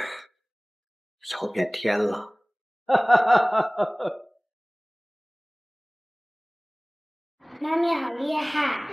要变天了。妈咪好厉害！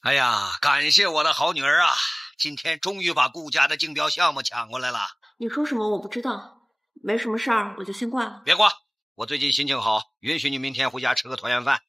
哎呀，感谢我的好女儿啊！今天终于把顾家的竞标项目抢过来了。你说什么？我不知道，没什么事儿，我就先挂了。别挂，我最近心情好，允许你明天回家吃个团圆饭。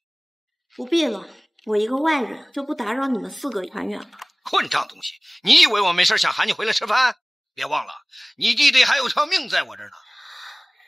不必了，我一个外人就不打扰你们四个团圆了。混账东西！你以为我没事想喊你回来吃饭？别忘了，你弟弟还有条命在我这儿呢。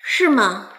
是吗？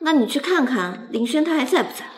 那你去看看林轩他还在不在？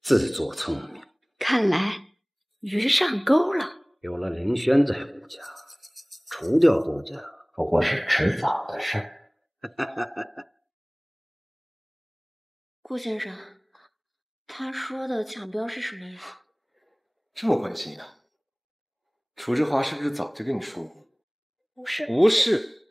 自作聪明，看来鱼上钩了。有了林轩在顾家，除掉顾家不过是迟早的事儿。顾先生，他说的抢标是什么意思？这么关心啊？楚之华是不是早就跟你说过？不是，不是，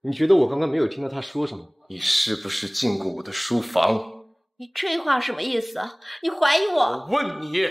你觉得我刚刚没有听到他说什么？你是不是进过我的书房？你这话什么意思？你怀疑我？我问你，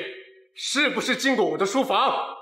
是不是进过我的书房？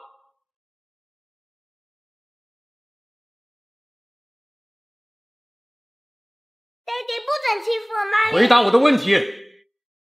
爹地不准欺负我妈。回答我的问题。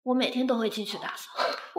我每天都会进去打扫。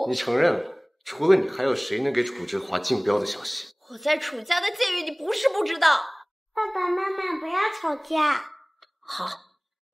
你承认了？除了你，还有谁能给楚之华竞标的消息？我在楚家的境遇，你不是不知道。爸爸妈妈不要吵架。好，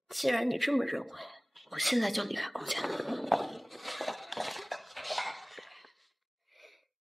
既然你这么认为，我现在就离开顾家。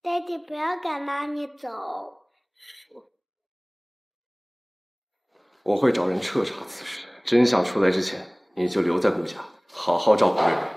爹地不要赶妈咪走。我会找人彻查此事，真相出来之前，你就留在顾家，好好照顾瑞瑞。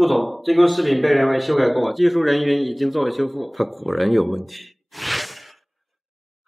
顾总，这个视频被人为修改过，技术人员已经做了修复。他果然有问题，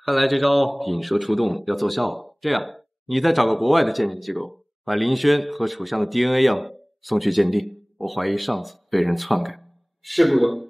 看来这招引蛇出洞要奏效了。这样，你再找个国外的鉴定机构，把林轩和楚香的 DNA 样本送去鉴定。我怀疑上次被人篡改。是顾总。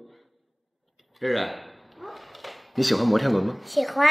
瑞瑞，你喜欢摩天轮吗？喜欢。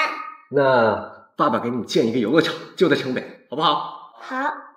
那爸爸给你建一个游乐场，就在城北，好不好？好。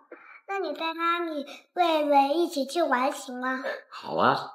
那你带妈咪、瑞瑞一起去玩行吗？好啊。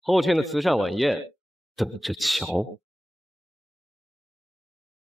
后天的慈善晚宴，等着瞧。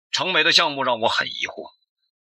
城北的项目让我很疑惑，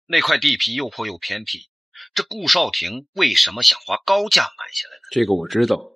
那块地皮又破又偏僻，这顾少廷为什么想花高价买下来呢？这个我知道。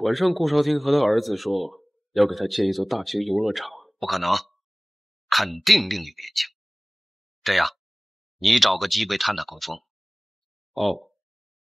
晚上顾少廷和他儿子说要给他建一座大型游乐场，不可能。肯定另有隐情。这样，你找个机会探探口风。哦，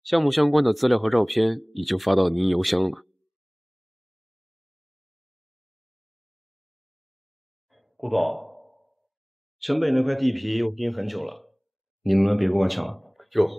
项目相关的资料和照片已经发到您邮箱了。顾总，城北那块地皮我盯很久了，你能不能别跟我抢了？哟，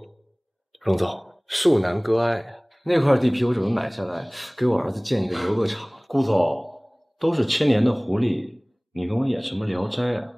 龙总，恕难割爱呀！那块地皮我准备买下来，给我儿子建一个游乐场。顾总，都是千年的狐狸。你跟我演什么聊斋啊？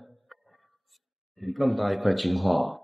你那么大一块金矿，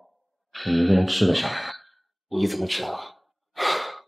你一个人吃得下？你怎么知道？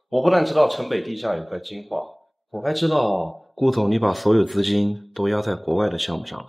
我不但知道城北地下有块金矿，我还知道顾总你把所有资金都压在国外的项目上了。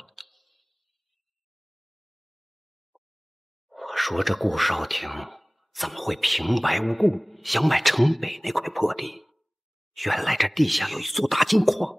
我说这顾少廷怎么会平白无故想买城北那块破地？原来这地下有一座大金矿。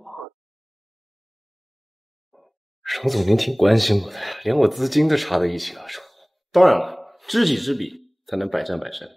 荣总，您挺关心我的呀，连我资金都查得一清二楚。当然了，知己知彼，才能百战百胜。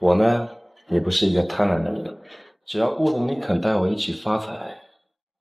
我呢，也不是一个贪婪的人，只要顾总你肯带我一起发财，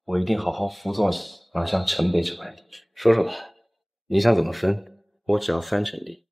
我一定好好辅佐你拿下城北这块地。说说吧，你想怎么分？我只要三成地，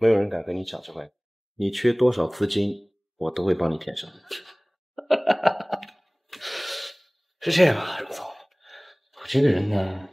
没有人敢跟你抢这块地。你缺多少资金，我都会帮你填上。哈 是这样啊，荣总，我这个人呢，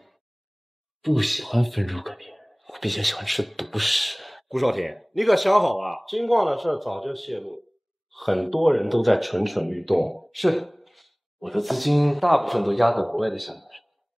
不喜欢分肉给别人，我比较喜欢吃独食。顾少廷，你可想好了，金矿的事早就泄露，很多人都在蠢蠢欲动。是，我的资金大部分都压在国外的项目上，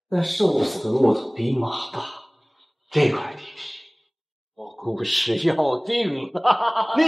但瘦死的骆驼比马大，这块地皮我顾氏要定了。你，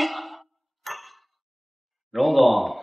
荣总，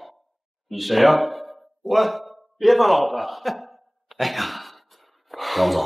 你谁呀？我。别发老子！哎呀，王总，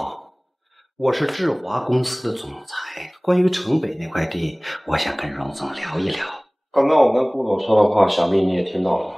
我是志华公司的总裁。关于城北那块地，我想跟荣总聊一聊。刚刚我跟顾总说的话，想必你也听到了。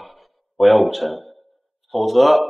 我要五成，否则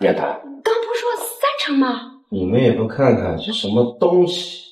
免谈。刚不是说三成吗？你们也不看看这什么东西！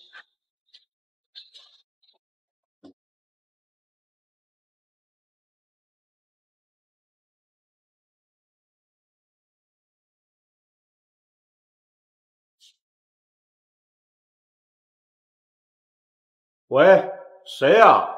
喂，谁呀？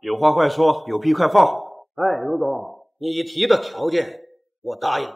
有话快说，有屁快放。哎，卢总，你提的条件我答应。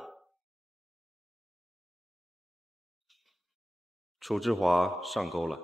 楚志华上钩了。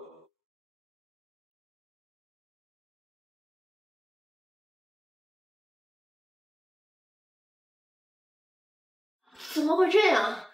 怎么会这样？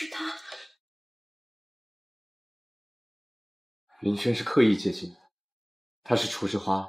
是他。林轩是刻意接近你，他是楚之花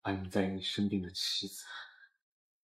安在你身边的妻子。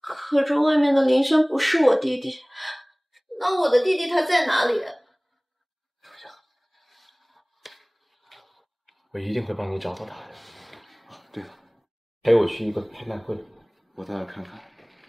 可这外面的林轩不是我弟弟，那我的弟弟他在哪里？我一定会帮你找到他的。对了，陪我去一个拍卖会，我倒要看看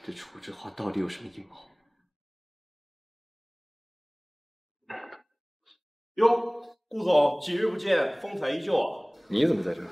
这楚之花到底有什么阴谋。哟，顾总，几日不见，风采依旧啊！你怎么在这儿？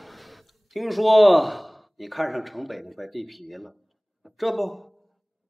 听说你看上城北那块地皮了，这不，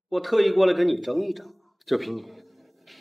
我特意过来跟你争一争。就凭你，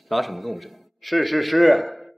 拿什么跟我争？是是是，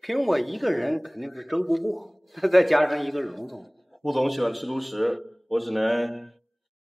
凭我一个人肯定是争不过，再加上一个荣总。顾总喜欢吃独食，我只能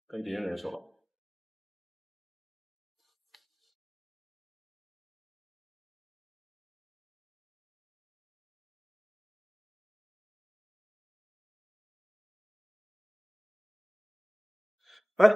跟别人联手了。哎，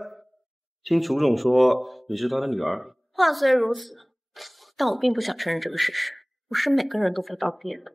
听楚总说你是他的女儿，话虽如此，但我并不想承认这个事实。不是每个人都在当爹的。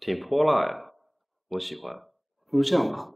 挺泼辣呀，我喜欢。不如这样吧，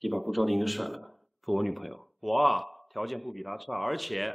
你把顾昭林给甩了，做我女朋友。我啊，条件不比他差，而且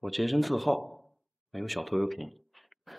我洁身自好，没有小偷又便宜。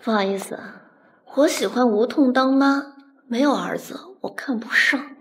不好意思，啊，我喜欢无痛当妈，没有儿子我看不上。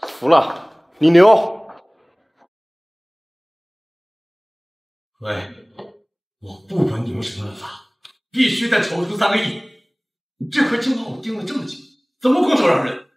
服了，你牛！喂，我不管你用什么办法，必须再筹出三个亿。你这块金把我盯了这么久，怎么拱手让人？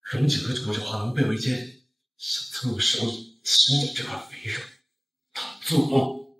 荣景和楚志华能被围歼，想从我手里吃你这块肥肉，他做梦。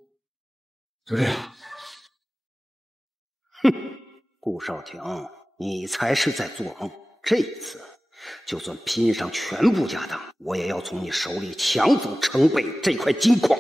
就这样。哼，顾少廷，你才是在做梦。这一次，就算拼上全部家当，我也要从你手里抢走城北这块金矿。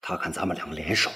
他看咱们两个联手，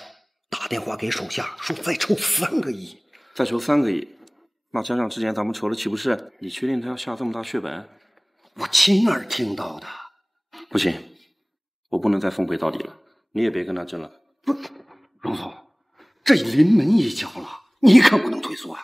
打电话给手下说再筹三个亿，再筹三个亿，那加上之前咱们筹的岂不是？你确定他要下这么大血本？我亲耳听到的。不行，我不能再奉陪到底了。你也别跟他争了。不，荣总，这临门一脚了，你可不能退缩啊、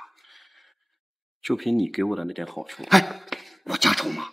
就凭你给我的那点好处，哎，我加筹码，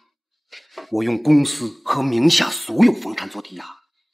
我用公司和名下所有房产做抵押，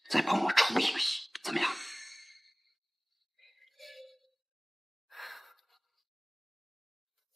再帮我出一个亿，怎么样？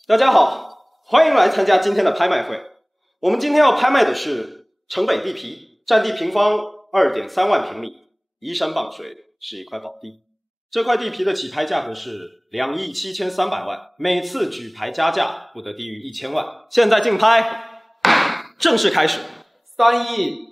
大家好，欢迎来参加今天的拍卖会。我们今天要拍卖的是城北地皮，占地平方二点三万平米，依山傍水，是一块宝地。这块地皮的起拍价格是两亿七千三百万，每次举牌加价不得低于一千万。现在竞拍，正式开始。三亿，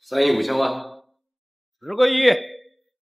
三亿五千万，十个亿。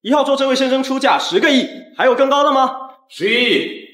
一号桌这位先生出价十个亿，还有更高的吗？十一亿，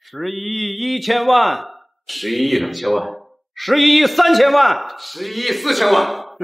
十一亿一千万，十一亿两千万，十一亿三千万，十一亿四千万，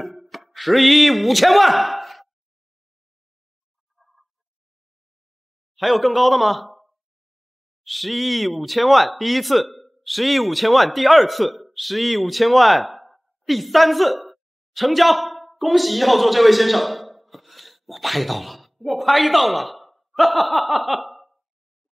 十一亿五千万，还有更高的吗？十一亿五千万第一次，十亿五千万第二次，十亿五千万第三次，成交！恭喜一号桌这位先生，我拍到了，我拍到了，哈哈哈哈哈！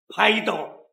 拍到了，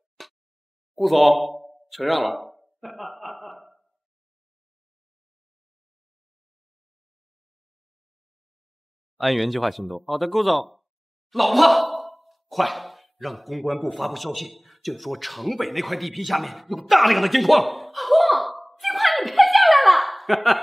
顾总承让了。按原计划行动。好的，顾总。老婆，快让公关部发布消息，就说城北那块地皮下面有大量的金矿。阿红，金矿你拍下来了，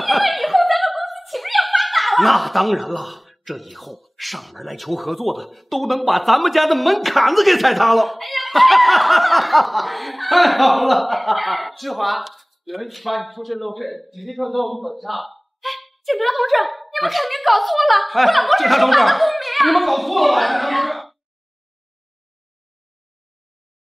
因为以后咱们公司岂不是要发达了？那当然了，这以后上门来求合作的都能把咱们家的门槛子给踩塌了。哎呀 太好了，志华，有人举报你出事漏税，请立刻跟我们走上。哎警察同志，你们肯定搞错了，哎我老公是警察同志守法的公民。你们搞错了吧？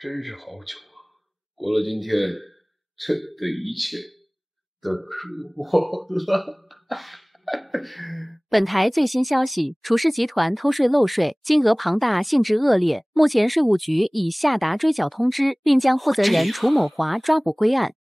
真是好久啊！过了今天，这的一切都是我了。本台最新消息：楚氏集团偷税漏税，金额庞大，性质恶劣。目前税务局已下达追缴通知，并将负责人楚某华抓捕归案。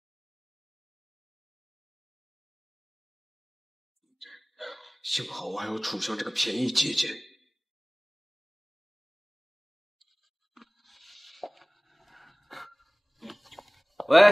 幸好我还有楚香这个便宜姐姐，喂，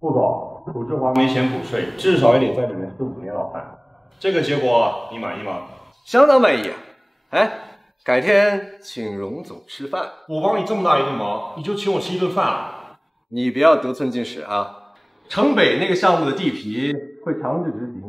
副总，楚志华没钱补税，至少也得在里面吃五年牢饭。这个结果你满意吗？相当满意。哎，改天请荣总吃饭。我帮你这么大一顿忙，你就请我吃一顿饭啊？你不要得寸进尺啊！城北那个项目的地皮会强制执行，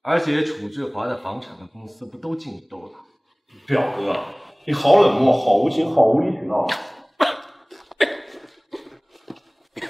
而且楚志华的房产的公司不都进你兜了？表哥，你好冷漠，好无情，好无理取闹。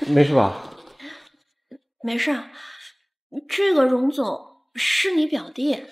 没事吧？没事，这个荣总是你表弟。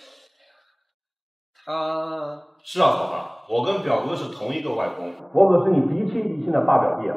他是啊，嫂子，我跟表哥是同一个外公，我可是你嫡亲嫡亲的大表弟啊。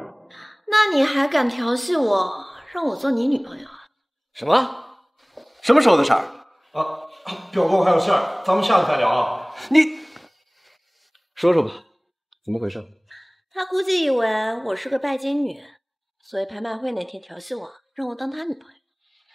那你还敢调戏我，让我做你女朋友啊？什么？什么时候的事儿？啊，表哥，我还有事儿，咱们下次再聊啊。你说说吧，怎么回事？他估计以为我是个拜金女，所以拍卖会那天调戏我，让我当他女朋友。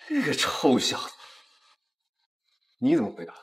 这个臭小子，你怎么回答？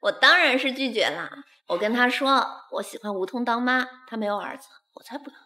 我当然是拒绝啦。我跟他说我喜欢吴桐当妈，他没有儿子，我才不要呢。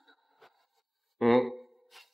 嗯，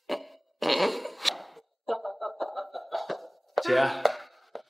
姐，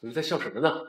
你在笑什么呢？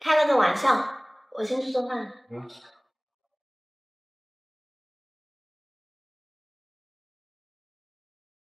开了个玩笑，我先去做饭。嗯。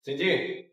请进。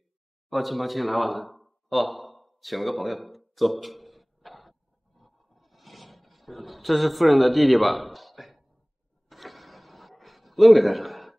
抱歉抱歉，来晚了。哦，请了个朋友，走。这是夫人的弟弟吧？愣着干啥呀？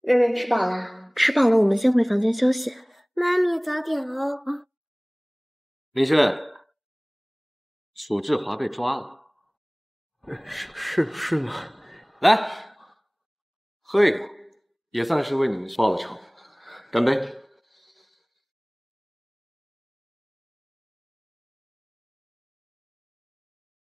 瑞瑞吃饱了，吃饱了，我们先回房间休息。妈咪早点哦。啊，林轩，楚志华被抓了。是是是吗？来，喝一个。也算是为你们报了仇，干杯！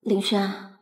林轩，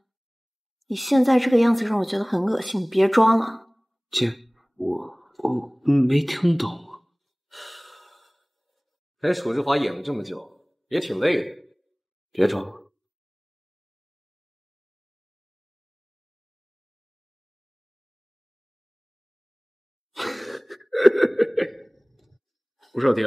你现在这个样子让我觉得很恶心，你别装了。姐，我我没听懂。陪楚志华演了这么久，也挺累的，别装了。吴少廷，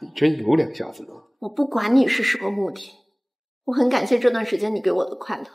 你真有两下子呢。我不管你是什么目的，我很感谢这段时间你给我的快乐。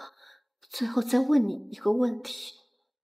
最后再问你一个问题：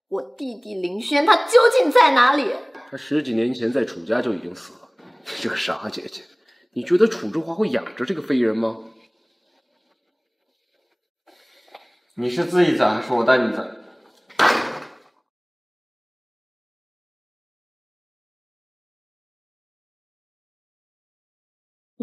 我弟弟林轩他究竟在哪里？他十几年前在楚家就已经死了。你这个傻姐姐，你觉得楚之华会养着这个废人吗？你是自己攒还是我带你攒？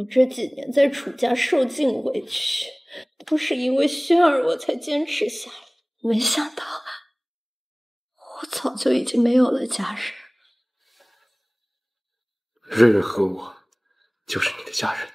我这几年在楚家受尽委屈，都是因为轩儿我才坚持下来。没想到，我早就已经没有了家人。瑞瑞和我就是你的家人。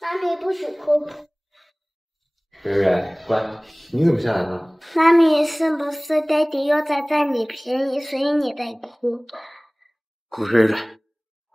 妈咪不许哭。瑞瑞，乖，你怎么下来了？妈咪，是不是爹地又在占你便宜，所以你在哭？顾瑞瑞。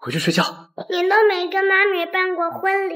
回去睡觉。你都没跟妈咪办过婚礼，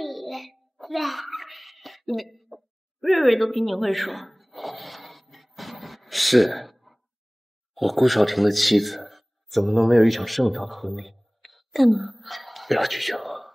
你瑞瑞都比你会说。是，我顾少廷的妻子，怎么能没有一场盛大的婚礼？干嘛？不要拒绝我。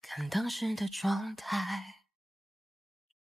看当时的状态。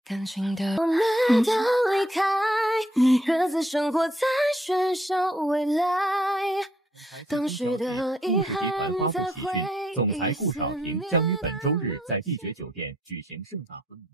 感情的我们都离开，各自生活在喧嚣未来。当时的遗憾才会总裁顾少廷将于本周日在帝爵酒店举行盛大婚礼。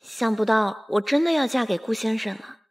想不到我真的要嫁给顾先生了。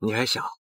你还小。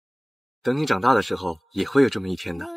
等你长大的时候，也会有这么一天的。妈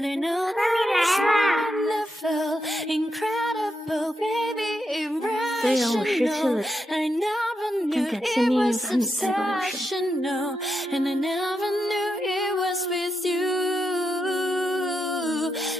咪来了。虽然我失去了你，但感谢命运把你带到我身边。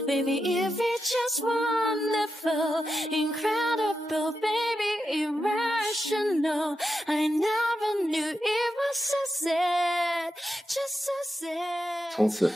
Baby, if it's just wonderful, incredible, baby, irrational. I never knew it was so sad, just so sad. 从此，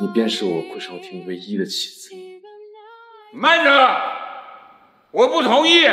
你便是我顾少廷唯一的妻子。慢着，我不同意。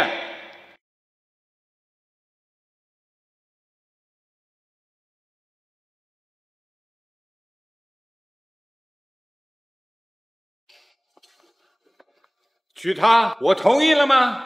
娶她，我同意了吗？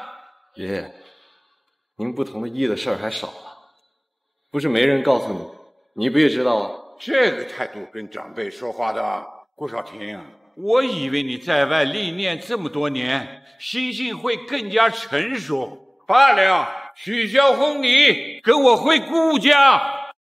爷爷，您不同意的事儿还少了，不是没人告诉你，你不也知道啊？这个态度跟长辈说话的，顾少廷，我以为你在外历练这么多年，心性会更加成熟。罢了，取消婚礼，跟我回顾家。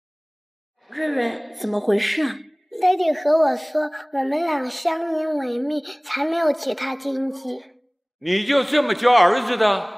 瑞瑞，怎么回事啊？爹地和我说，我们俩相依为命，才没有其他禁忌。你就这么教儿子的？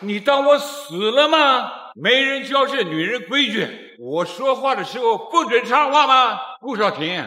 你当我死了吗？没人教这女人规矩。我说话的时候不准插话吗？顾少廷，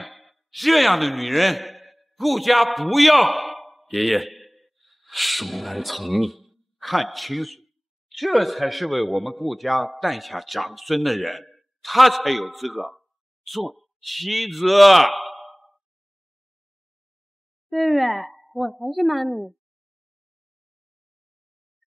这样的女人，顾家不要。爷爷，恕难从命。看清楚，这才是为我们顾家诞下长孙的人，他才有资格做妻子。瑞瑞，我才是妈咪。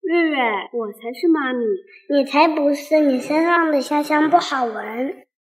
瑞瑞，我才是妈咪。你才不是，你身上的香香不好闻。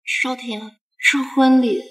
少廷，是婚礼。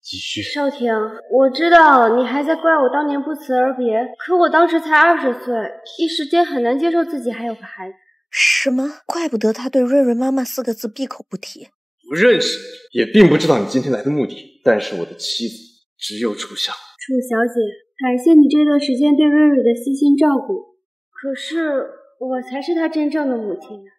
继续。少廷，我知道你还在怪我当年不辞而别，可我当时才二十岁，一时间很难接受自己还有个孩子。什么？怪不得他对“瑞瑞妈妈”四个字闭口不提。不认识你，也并不知道你今天来的目的。但是我的妻子只有楚香。楚小姐，感谢你这段时间对瑞瑞的悉心照顾。可是我才是他真正的母亲呀，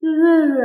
瑞瑞，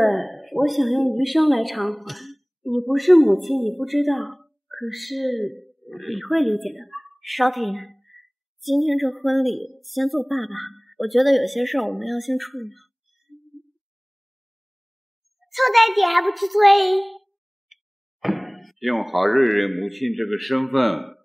我想用余生来偿还。你不是母亲，你不知道，可是你会理解的吧？少廷，今天这婚礼先做爸爸，我觉得有些事儿我们要先处理好。臭爹地还不去追？用好瑞瑞母亲这个身份，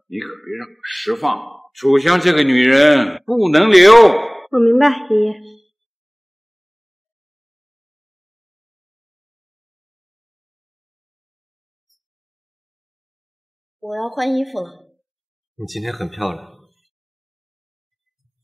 你可别让我失望。楚香这个女人不能留。我明白，爷爷。我要换衣服了。你今天很漂亮。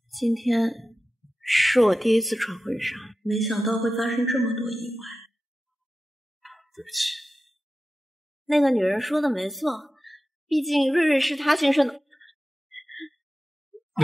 今天是我第一次穿婚纱，没想到会发生这么多意外。对不起。那个女人说的没错，毕竟瑞瑞是她亲生的。陆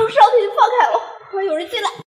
少廷，放开我！快有人进来！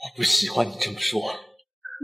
我不喜欢你这么说。可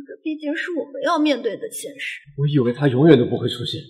这毕竟是我们要面对的现实。我以为他永远都不会出现，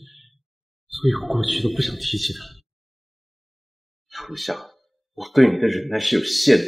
所以我过去都不想提起他。初夏，我对你的忍耐是有限的，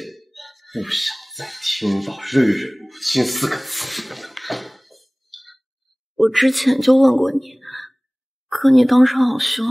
不想再听到“瑞瑞母亲”四个字。我之前就问过你，可你当时好凶。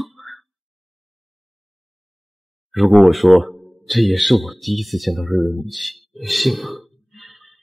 如果我说这也是我第一次见到瑞瑞母亲，你信吗？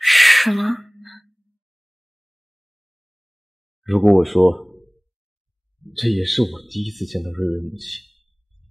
什么？如果我说这也是我第一次见到瑞瑞母亲，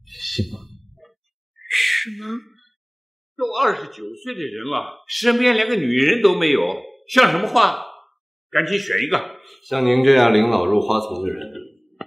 你信吗？什么？都二十九岁的人了，身边连个女人都没有，像什么话？赶紧选一个。像您这样领老入花丛的人，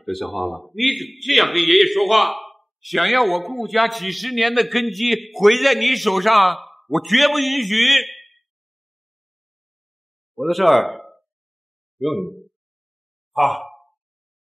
这像话吗？你怎么这样跟爷爷说话？想要我顾家几十年的根基毁在你手上，我绝不允许。我的事儿不用你。好，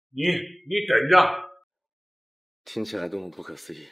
你你等着。听起来多么不可思议，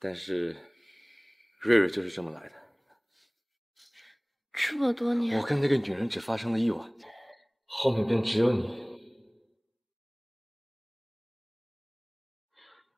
但是瑞瑞就是这么来的。这么多年，我跟那个女人只发生了意外，后面便只有你。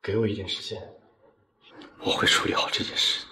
给我一点时间，我会处理好这件事。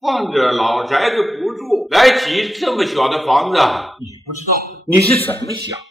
放着老宅子不住，来起这么小的房子，你不知道你是怎么想的？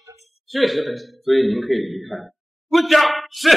确实很小，所以您可以离开。滚家是，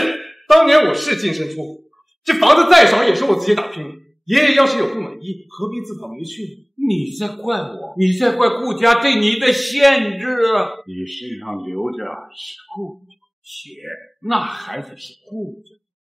当年我是净身出户，这房子再少也是我自己打拼的。爷爷要是有不满意，何必自讨没趣呢？你在怪我，你在怪顾家对你的限制。你身上流着是顾家血，那孩子是顾家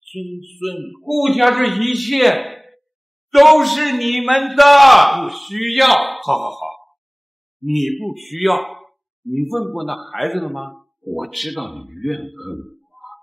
孙孙，顾家这一切都是你们的，不需要。好好好，你不需要。你问过那孩子了吗？我知道你怨恨我，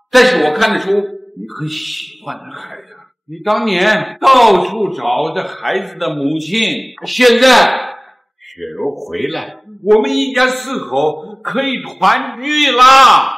但是我看得出你很喜欢那孩子。你当年到处找这孩子的母亲，现在雪柔回来，我们一家四口可以团聚啦。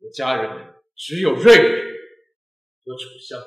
我家人只有瑞瑞和楚香，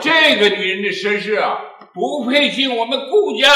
这个女人的身世啊，不配进我们顾家。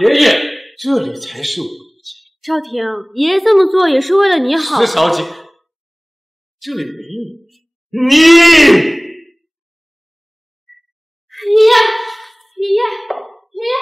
爷爷，这里才是我的家。赵婷，爷爷这么做也是为了你好。石小姐，这里没你。你，爷爷，爷爷，爷爷，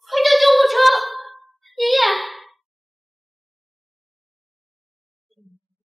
快叫救护车！爷爷，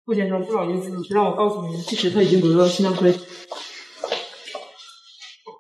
顾先生，不好意思，让我告诉您，其实他已经得了心脏衰竭。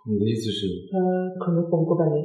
你的意思是？他可能活不过半年。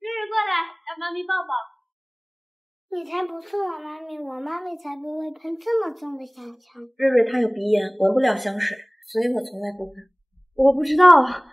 瑞瑞过来，让妈咪抱抱。你才不是我妈咪，我妈咪才不会喷这么重的香香。瑞瑞她有鼻炎，闻不了香水，所以我从来不喷。我不知道，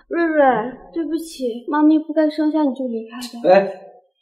瑞瑞，对不起，妈咪不该生下你就离开的。哎，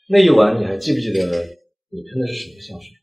那一晚你还记不记得你喷的是什么香水？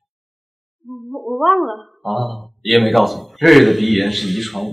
我我忘了。啊，爷爷没告诉你，瑞瑞的鼻炎是遗传物，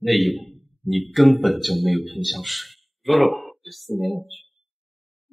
那一晚你根本就没有喷香水。说说吧，这四年过去，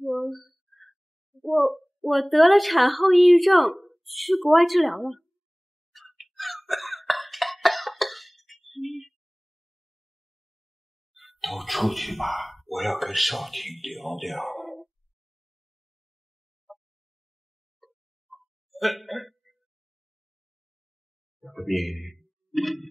我我。我得了产后抑郁症，去国外治疗了。都出去吧，我要跟少婷聊聊。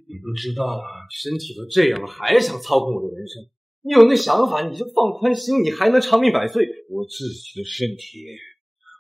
你不知道啊，身体都这样了，还想操控我的人生？你有那想法，你就放宽心，你还能长命百岁。我自己的身体。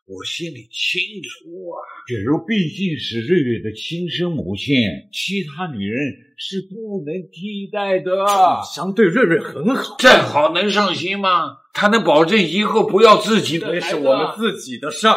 我心里清楚啊，雪茹毕竟是瑞瑞的亲生母亲，其他女人是不能替代的。楚香对瑞瑞很好，再好能上心吗？他能保证以后不要自己的那是我们自己的事儿，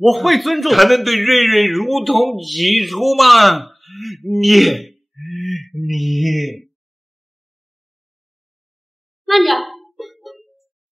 我会尊重。他能对瑞瑞如同己出吗？你，你，慢着，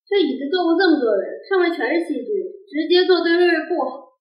这椅子坐过这么多人，上面全是细菌。直接做对瑞瑞不好。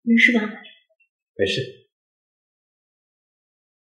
没事吧？没事。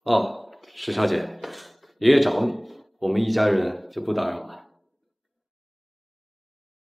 哦，石小姐，爷爷找你，我们一家人就不打扰了。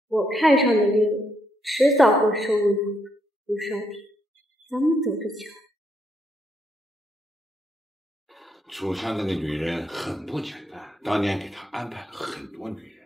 我看上的猎物，迟早会收入陆少平，咱们走着瞧。楚香那个女人很不简单，当年给他安排了很多女人。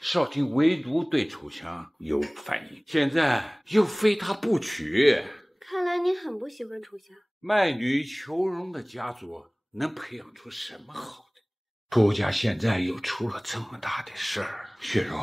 少廷唯独对楚香有反应，现在又非他不娶。看来你很不喜欢楚香。卖女求荣的家族能培养出什么好的？顾家现在又出了这么大的事儿，雪柔，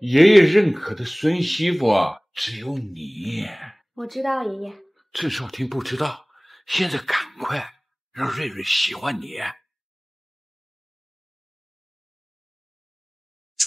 爷爷认可的孙媳妇只有你。我知道，爷爷。郑少廷不知道，现在赶快让瑞瑞喜欢你。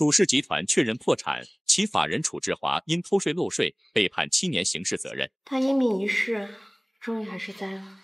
楚氏集团确认破产，其法人楚志华因偷税漏税被判七年刑事责任。他英明一世，终于还是栽了。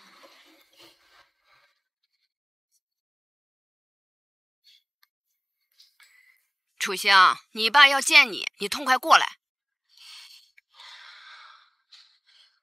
楚香，你爸要见你，你痛快过来。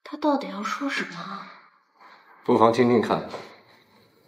他到底要说什么？不妨听听看。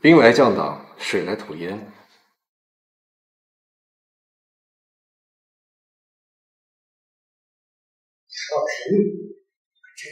兵来将挡，水来土掩。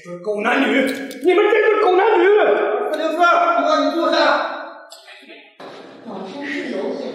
这对狗男女！你们这对狗男女！四零四，让你坐下。老天是有眼，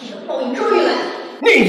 你的报应终于来了。命令！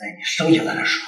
在你生下来的时候，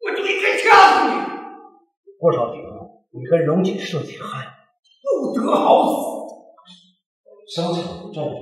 我就应该掐死你。郭少平，你跟荣锦设计害不得好死。商场的战场，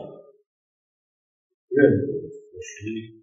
任我实力。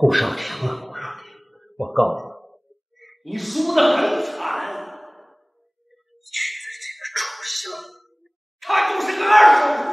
顾少廷啊，顾少廷，我告诉你，你输得很惨。娶的这个畜生，他就是个二手货。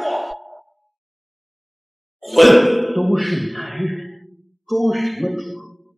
滚都是男人，装什么装？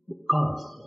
我告诉你，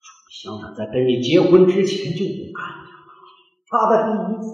楚乡长在跟你结婚之前就不干净了，她的第一次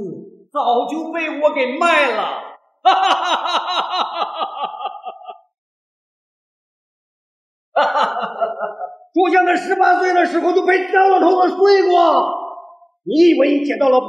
早就被我给卖了。哈哈哈哈哈哈！哈哈！楚乡在十八岁的时候就被糟老头子睡过，你以为你捡到了宝，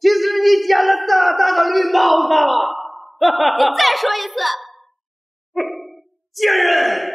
其实你捡了大大的绿帽子。你再说一次！贱人，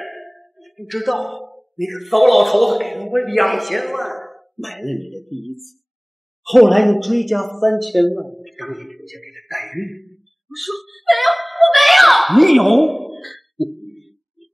你不知道那个糟老头子给了我两千万买了你的第一次，后来又追加三千万，让你留下给他代孕。我说没有，我没有。你有？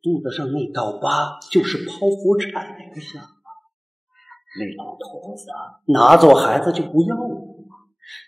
肚子上那道疤就是剖腹产留下的。那老头子拿走孩子就不要了。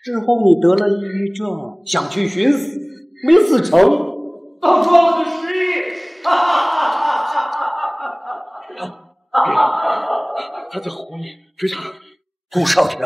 之后你得了抑郁症，想去寻死，没死成，倒装了个失忆。哈哈哈哈哈！他在胡你，局长顾少廷，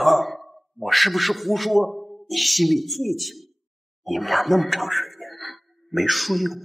我是不是胡说？你心里记清。你们俩那么长时间没睡过，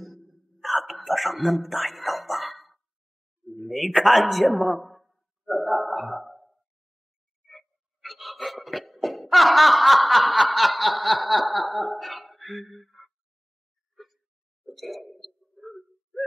他上那么大一道疤，你没看见吗？哈哈哈哈哈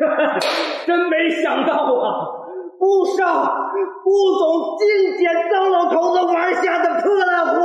哈！真没想到啊，不少顾总竟捡糟老头子玩下的破烂货！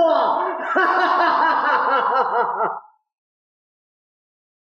哈哈哈哈哈！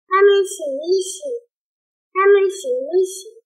他们醒一醒，他们醒一醒，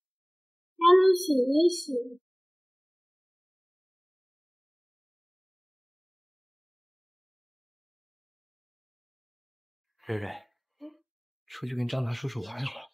他们醒一醒。瑞瑞，出去跟张达叔叔玩一会儿，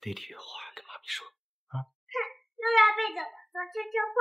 得体的话跟妈咪说啊。哼，又要背着我说悄悄话。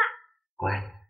乖。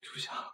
初夏，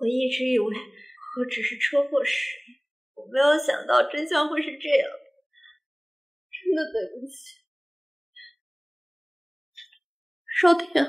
我一直以为我只是车祸失忆，我没有想到真相会是这样，真的对不起，少天，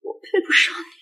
我配不上你。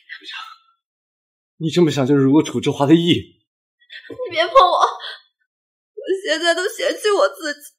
你这么想就是辱了楚之华的意。你别碰我，我现在都嫌弃我自己。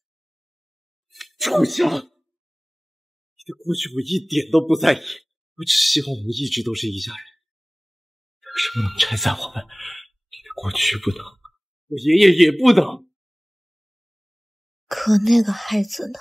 初夏，你的过去我一点都不在意。我只希望我们一直都是一家人，有什么能拆散我们？你的过去不能，我爷爷也不能。可那个孩子呢？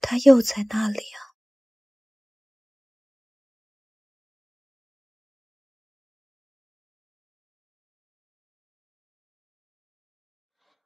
他又在哪里啊？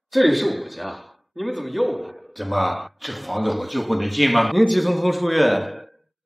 这里是我家，你们怎么又来了？怎么，这房子我就不能进吗？您急匆匆出院。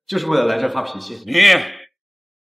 就是为了来这发脾气。你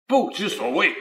不知所谓，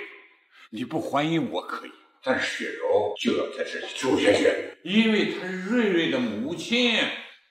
你不欢迎我可以，但是雪柔就要在这里住下去，因为她是瑞瑞的母亲，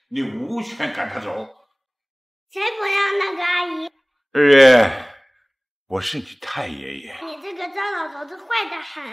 你无权赶她走。谁不要那个阿姨？瑞瑞，我是你太爷爷。你这个糟老头子坏得很。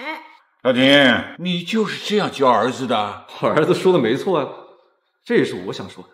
老丁，你就是这样教儿子的？我儿子说的没错啊，这也是我想说的。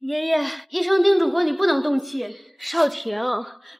爷爷，医生叮嘱过你不能动气。少廷，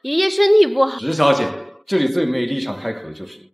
爷爷身体不好。石小姐，这里最没立场开口的就是你。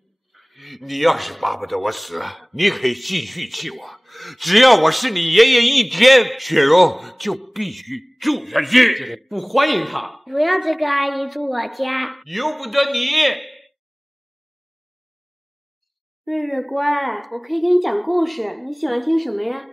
你要是巴不得我死，你可以继续气我。只要我是你爷爷一天，雪柔就必须住下去。不欢迎他。不要这个阿姨住我家，由不得你。瑞瑞乖，我可以给你讲故事，你喜欢听什么呀？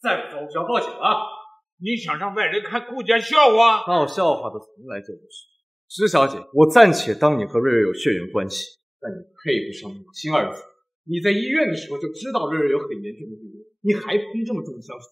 再不走，我就要报警了！你想让外人看顾家笑话？闹笑话的从来就不是。石小姐，我暂且当你和瑞瑞有血缘关系，但你配不上母亲二字。你在医院的时候就知道瑞瑞有很严重的病，你还喷这么重的香水，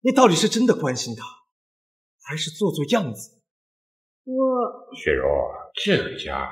你到底是真的关心他，还是做做样子？我雪柔，这个家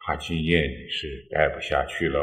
怕今夜你是待不下去喽。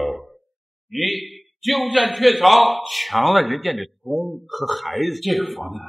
你。鸠占鹊巢，抢了人家的工和孩子，这个房子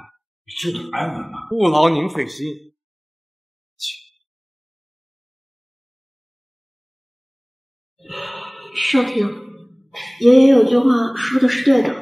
你住的安稳吗？不劳您费心，请。少廷，爷爷有句话说的是对的，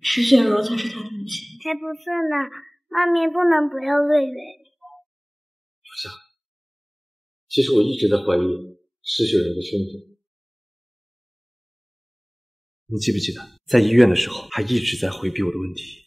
石雪柔才是他的母亲。才不是呢，妈咪不能不要瑞瑞。初夏，其实我一直在怀疑石雪柔的身份。你记不记得，在医院的时候，她一直在回避我的问题？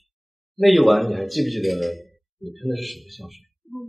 那一晚，你还记不记得你喷的是什么香水？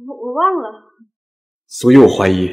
我我忘了。所以我怀疑，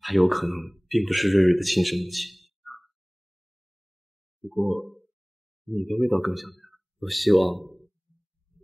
她有可能并不是瑞瑞的亲生母亲。不过，你的味道更像她。我希望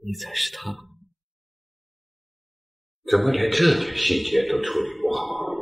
你才是她。怎么连这点细节都处理不好？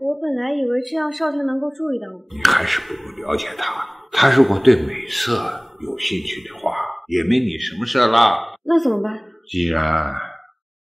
我本来以为这样少天能够注意到我。你还是不够了解他。他如果对美色有兴趣的话，也没你什么事了。那怎么办？既然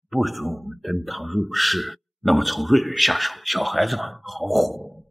不准我们登堂入室，那么从瑞瑞下手。小孩子嘛，好哄。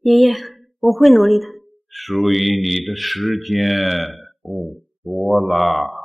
爷爷，我会努力的。属于你的时间不多了。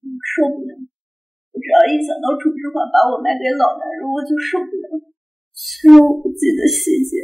我受不了，我只要一想到楚之华把我卖给老男人，我就受不了。虽然我不记得细节，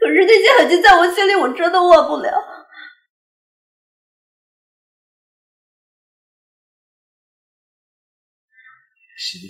可是那些痕迹在我心里，我真的忘不了。心里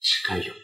是该有的。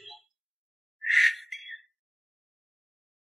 是的。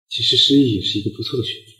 其实失忆也是一个不错的选择，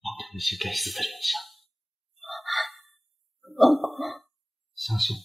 忘掉那些该死的联想。相信我，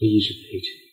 会一直陪着你。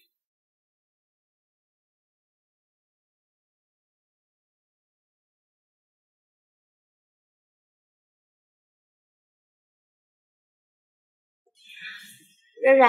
瑞瑞，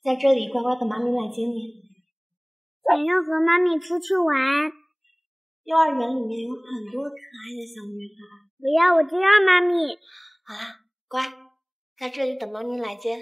在这里乖乖等妈咪来接你。想要和妈咪出去玩。幼儿园里面有很多可爱的小女孩。不要，我就要妈咪。好啦，乖，在这里等妈咪来接。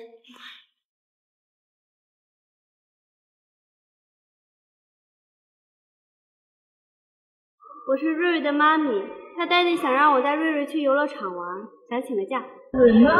我是瑞瑞的妈咪，他爹地想让我带瑞瑞去游乐场玩，想请个假。对吗？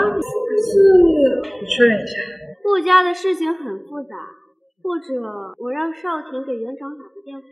是，我确认一下。顾家的事情很复杂，或者我让少廷给园长打个电话。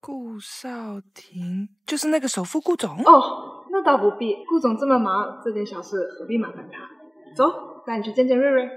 顾少廷就是那个首富顾总哦，那倒不必，顾总这么忙，这点小事何必麻烦他？走，带你去见见瑞瑞。也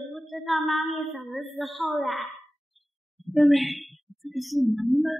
不知道妈咪什么时候来。瑞瑞，这个是你妈咪吗？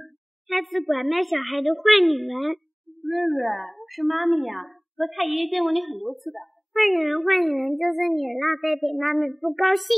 她是拐卖小孩的坏女人。瑞瑞，我是妈咪呀，和太爷爷见过你很多次的。坏女人，坏女人，就是你让贝贝妈咪不高兴。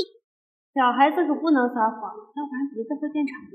小孩子可不能撒谎，要不然鼻子会变长的。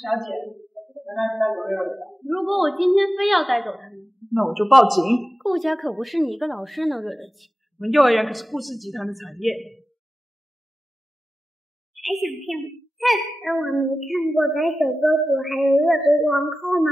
小姐，能让你带走瑞瑞的？如果我今天非要带走他们，那我就报警。顾家可不是你一个老师能惹得起。我们幼儿园可是顾氏集团的产业。还想骗我？哼！那我没看过白手歌府还有恶毒王后吗？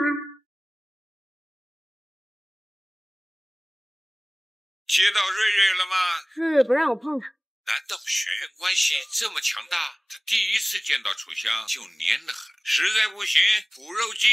接到瑞瑞了吗？瑞瑞不让我碰他。难道血缘关系这么强大？他第一次见到楚香就黏得很，实在不行苦肉计。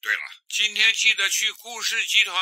对了，今天记得去顾氏集团。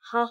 好。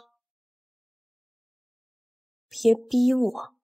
别逼我。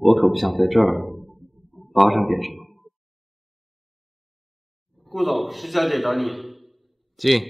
我可不想在这儿发生点什么。顾总，石小姐找你。进。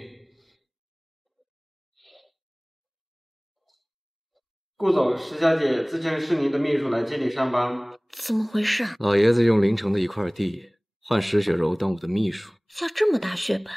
顾总，石小姐自称是您的秘书来接你上班。怎么回事啊？老爷子用临城的一块地换石雪柔当我的秘书，下这么大血本。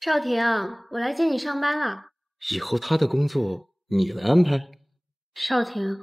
少廷，我来接你上班了。以后他的工作你来安排。少廷，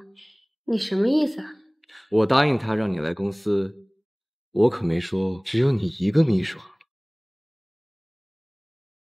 你什么意思啊？我答应他让你来公司，我可没说只有你一个秘书。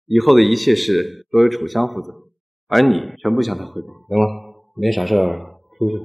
以后的一切事都由楚香负责，而你全部向他汇报。行了，没啥事儿，出去。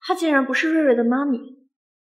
她竟然不是瑞瑞的妈咪。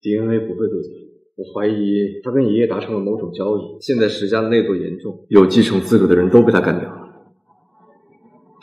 DNA 不会录取。我怀疑他跟爷爷达成了某种交易，现在石家的内斗严重，有继承资格的人都被他干掉了。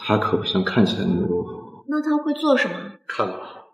他可不像看起来那么温和。那他会做什么？看吧，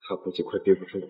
他估计快憋不住了。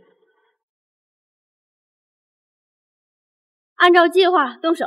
按照计划动手。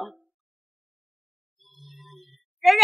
蕊蕊，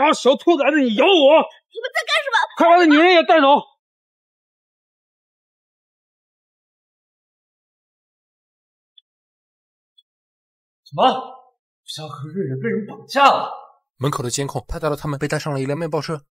啊！小兔崽子，你咬我！你们在干什么？快把那女人也带走！什么？萧和瑞瑞被人绑架了？门口的监控拍到了他们被带上了一辆面包车。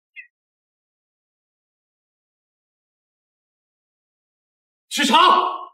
去查！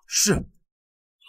是。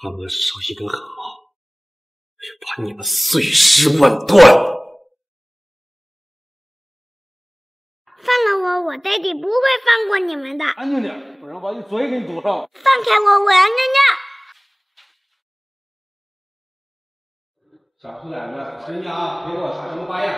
他们手一根汗毛，我要把你们碎尸万段！我，我爹地不会放过你们的。安静点，不然我把你嘴给你堵上。放开我，我要尿尿。小兔崽子，听见啊，别给我耍什么花样。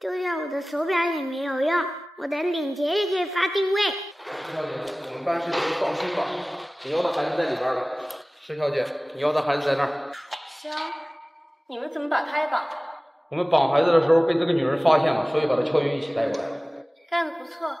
丢掉我的手表也没有用，我的领结也可以发定位。石小姐，我们办事情放心吧，你要的孩子在里边了。石小姐，你要的孩子在那儿。行，你们怎么把他也绑了？我们绑孩子的时候被这个女人发现了，所以把她敲晕一起带过来。干得不错，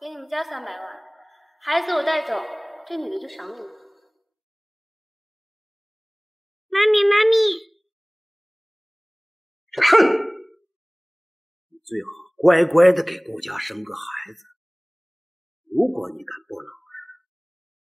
给你们加三百万，孩子我带走，这女的就赏你。妈咪，妈咪。哼！你最好乖乖的给顾家生个孩子。如果你敢不老实，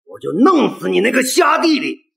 我就弄死你那个瞎弟弟！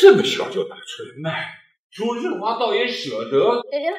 这么小就拿出来卖，朱日华倒也舍得。爷爷，爷爷，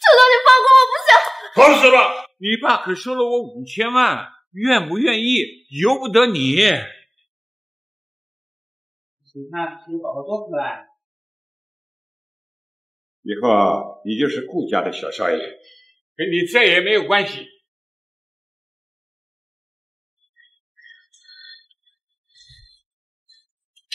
求求你放过我，不行！好死了，你爸可收了我五千万，愿不愿意由不得你。你看，你宝宝多可爱。以后你就是顾家的小少爷，跟你再也没有关系。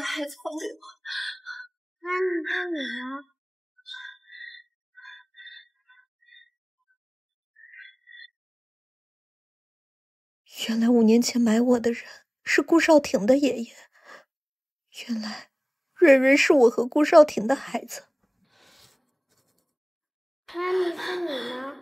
的孩子还给我。妈咪，看你呢。原来五年前买我的人是顾少廷的爷爷。原来瑞瑞是我和顾少廷的孩子。妈咪，是你吗？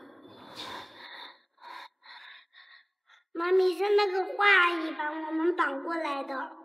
妈咪是那个坏阿姨把我们绑过来的。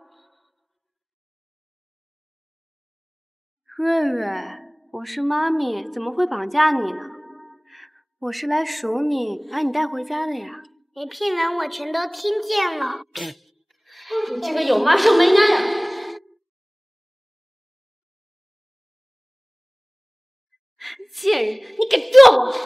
瑞瑞，我是妈咪，怎么会绑架你呢？我是来赎你，把你带回家的呀。你骗人，我全都听见了。你这个有妈生没娘养！贱人，你敢撞我！坏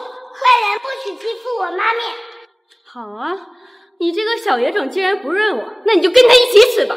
人不许欺负我妈咪。好啊，你这个小野种竟然不认我，那你就跟他一起死吧。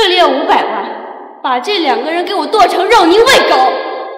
这里有五百万，把这两个人给我剁成肉泥喂狗，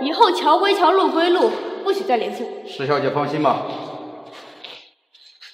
以后桥归桥，路归路，不许再联系我。石小姐放心吧。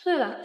对了，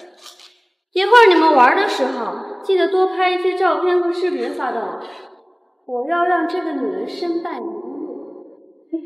一会儿你们玩的时候，记得多拍一些照片和视频发到网上。我要让这个女人身败名裂。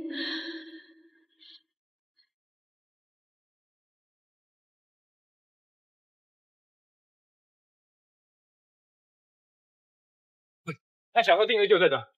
那小哥定位就在这。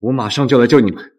我马上就来救你们。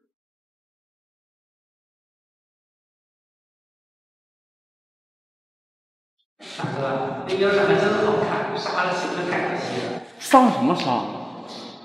大哥，那边长得真好看，杀了岂不是太可惜了？杀什么杀？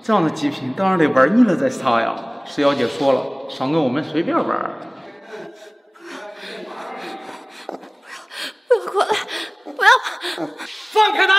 这样的极品当然得玩腻了再杀呀。石小姐说了，赏给我们随便玩。不要不要过来！不要！放开他！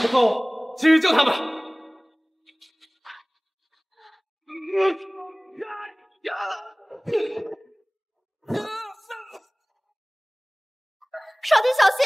之后继续救他们。少天，小心！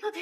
少婷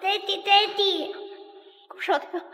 ，Daddy，Daddy，顾少廷，顾少廷，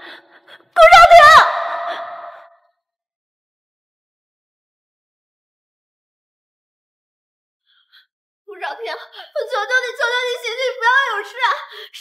顾少廷，我求求你，求求你，醒醒，不要有事啊！少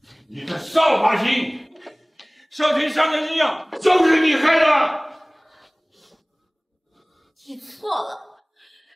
廷，你个扫把星！少廷伤成这样，就是你害的！你错了，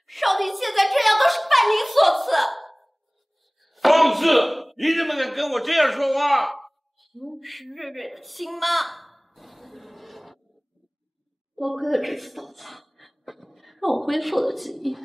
少廷现在这样都是拜你所赐。放肆！你怎么敢跟我这样说话？我是瑞瑞的亲妈，多亏了这次盗采，让我恢复了记忆。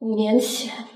五年前，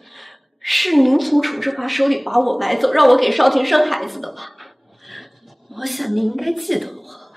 是您从楚志华手里把我买走，让我给少婷生孩子的吧？我想你应该记得我，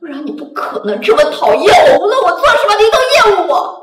不然你不可能这么讨厌我。无论我做什么，您都厌恶我。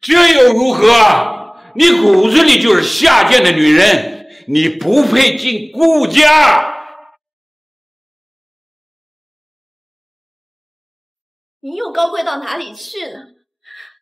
这又如何？你骨子里就是下贱的女人，你不配进顾家。你又高贵到哪里去呢？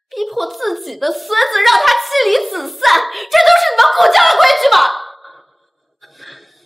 逼迫自己的孙子，让他妻离子散，这都是你们顾家的规矩吗？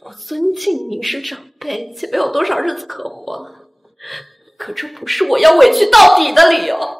我尊敬你是长辈，且没有多少日子可活了。可这不是我要委屈到底的理由。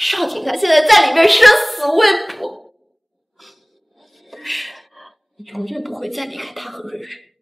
少廷他现在在里面生死未卜，但是你永远不会再离开他和瑞瑞。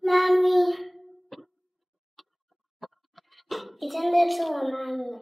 妈咪，你真的是我妈咪。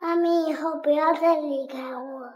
妈咪以后不要再离开我了。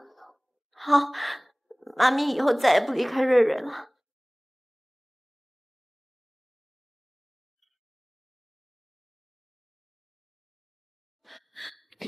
好。妈咪以后再也不离开瑞瑞了。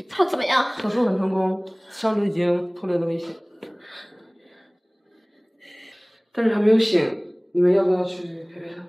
他怎么样？手术很成功，伤者已经脱离了危险，但是还没有醒。你们要不要去陪陪他？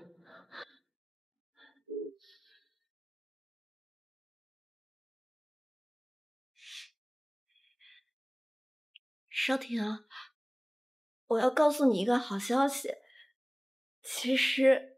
少婷。我要告诉你一个好消息，其实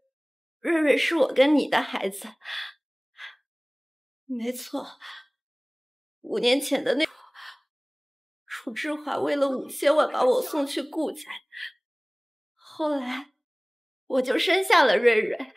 瑞瑞是我跟你的孩子，没错。五年前的那楚志华为了五千万把我送去顾家，后来我就生下了瑞瑞，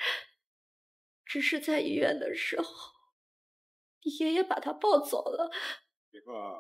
只是在医院的时候，你爷爷把他抱走了，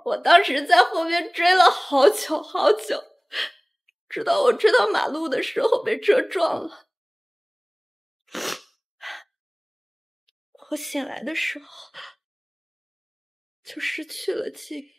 我当时在后面追了好久好久。直到我追到马路的时候被车撞了，我醒来的时候就失去了记忆。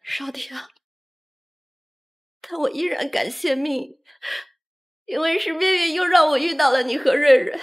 少婷，但我依然感谢命运，因为是命运又让我遇到了你和瑞瑞。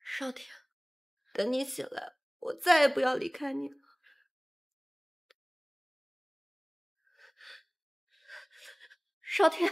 少婷，等你醒来。我再也不要离开你了，少天，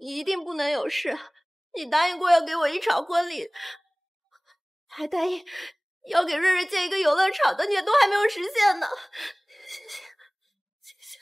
你一定不能有事。你答应过要给我一场婚礼，还答应要给瑞瑞建一个游乐场的，你都还没有实现呢。谢谢，谢谢，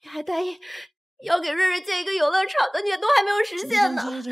你还答应。要给瑞瑞建一个游乐场的，你都还没有实现呢。谢谢，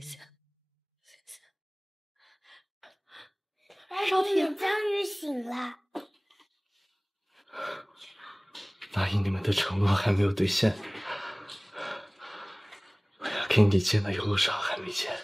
谢谢，少婷，终于醒了。答应你们的承诺还没有兑现，我要给你建的游乐场还没建，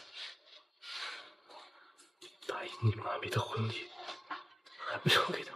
答应你妈咪的婚礼还没有给到。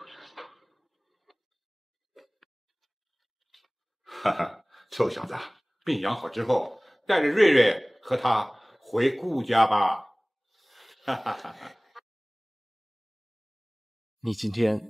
哈哈，臭小子，病养好之后，带着瑞瑞和他回顾家吧。哈哈哈哈你今天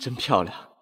真漂亮。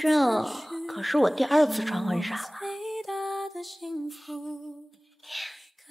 这可是我第二次穿婚纱了，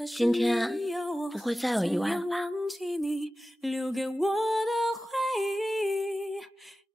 今天不会再有意外了吧？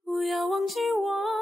不要忘记我。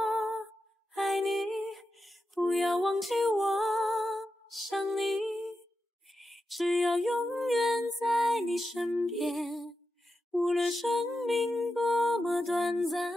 爱你，不要忘记我想你，只要永远在你身边，无论生命多么短暂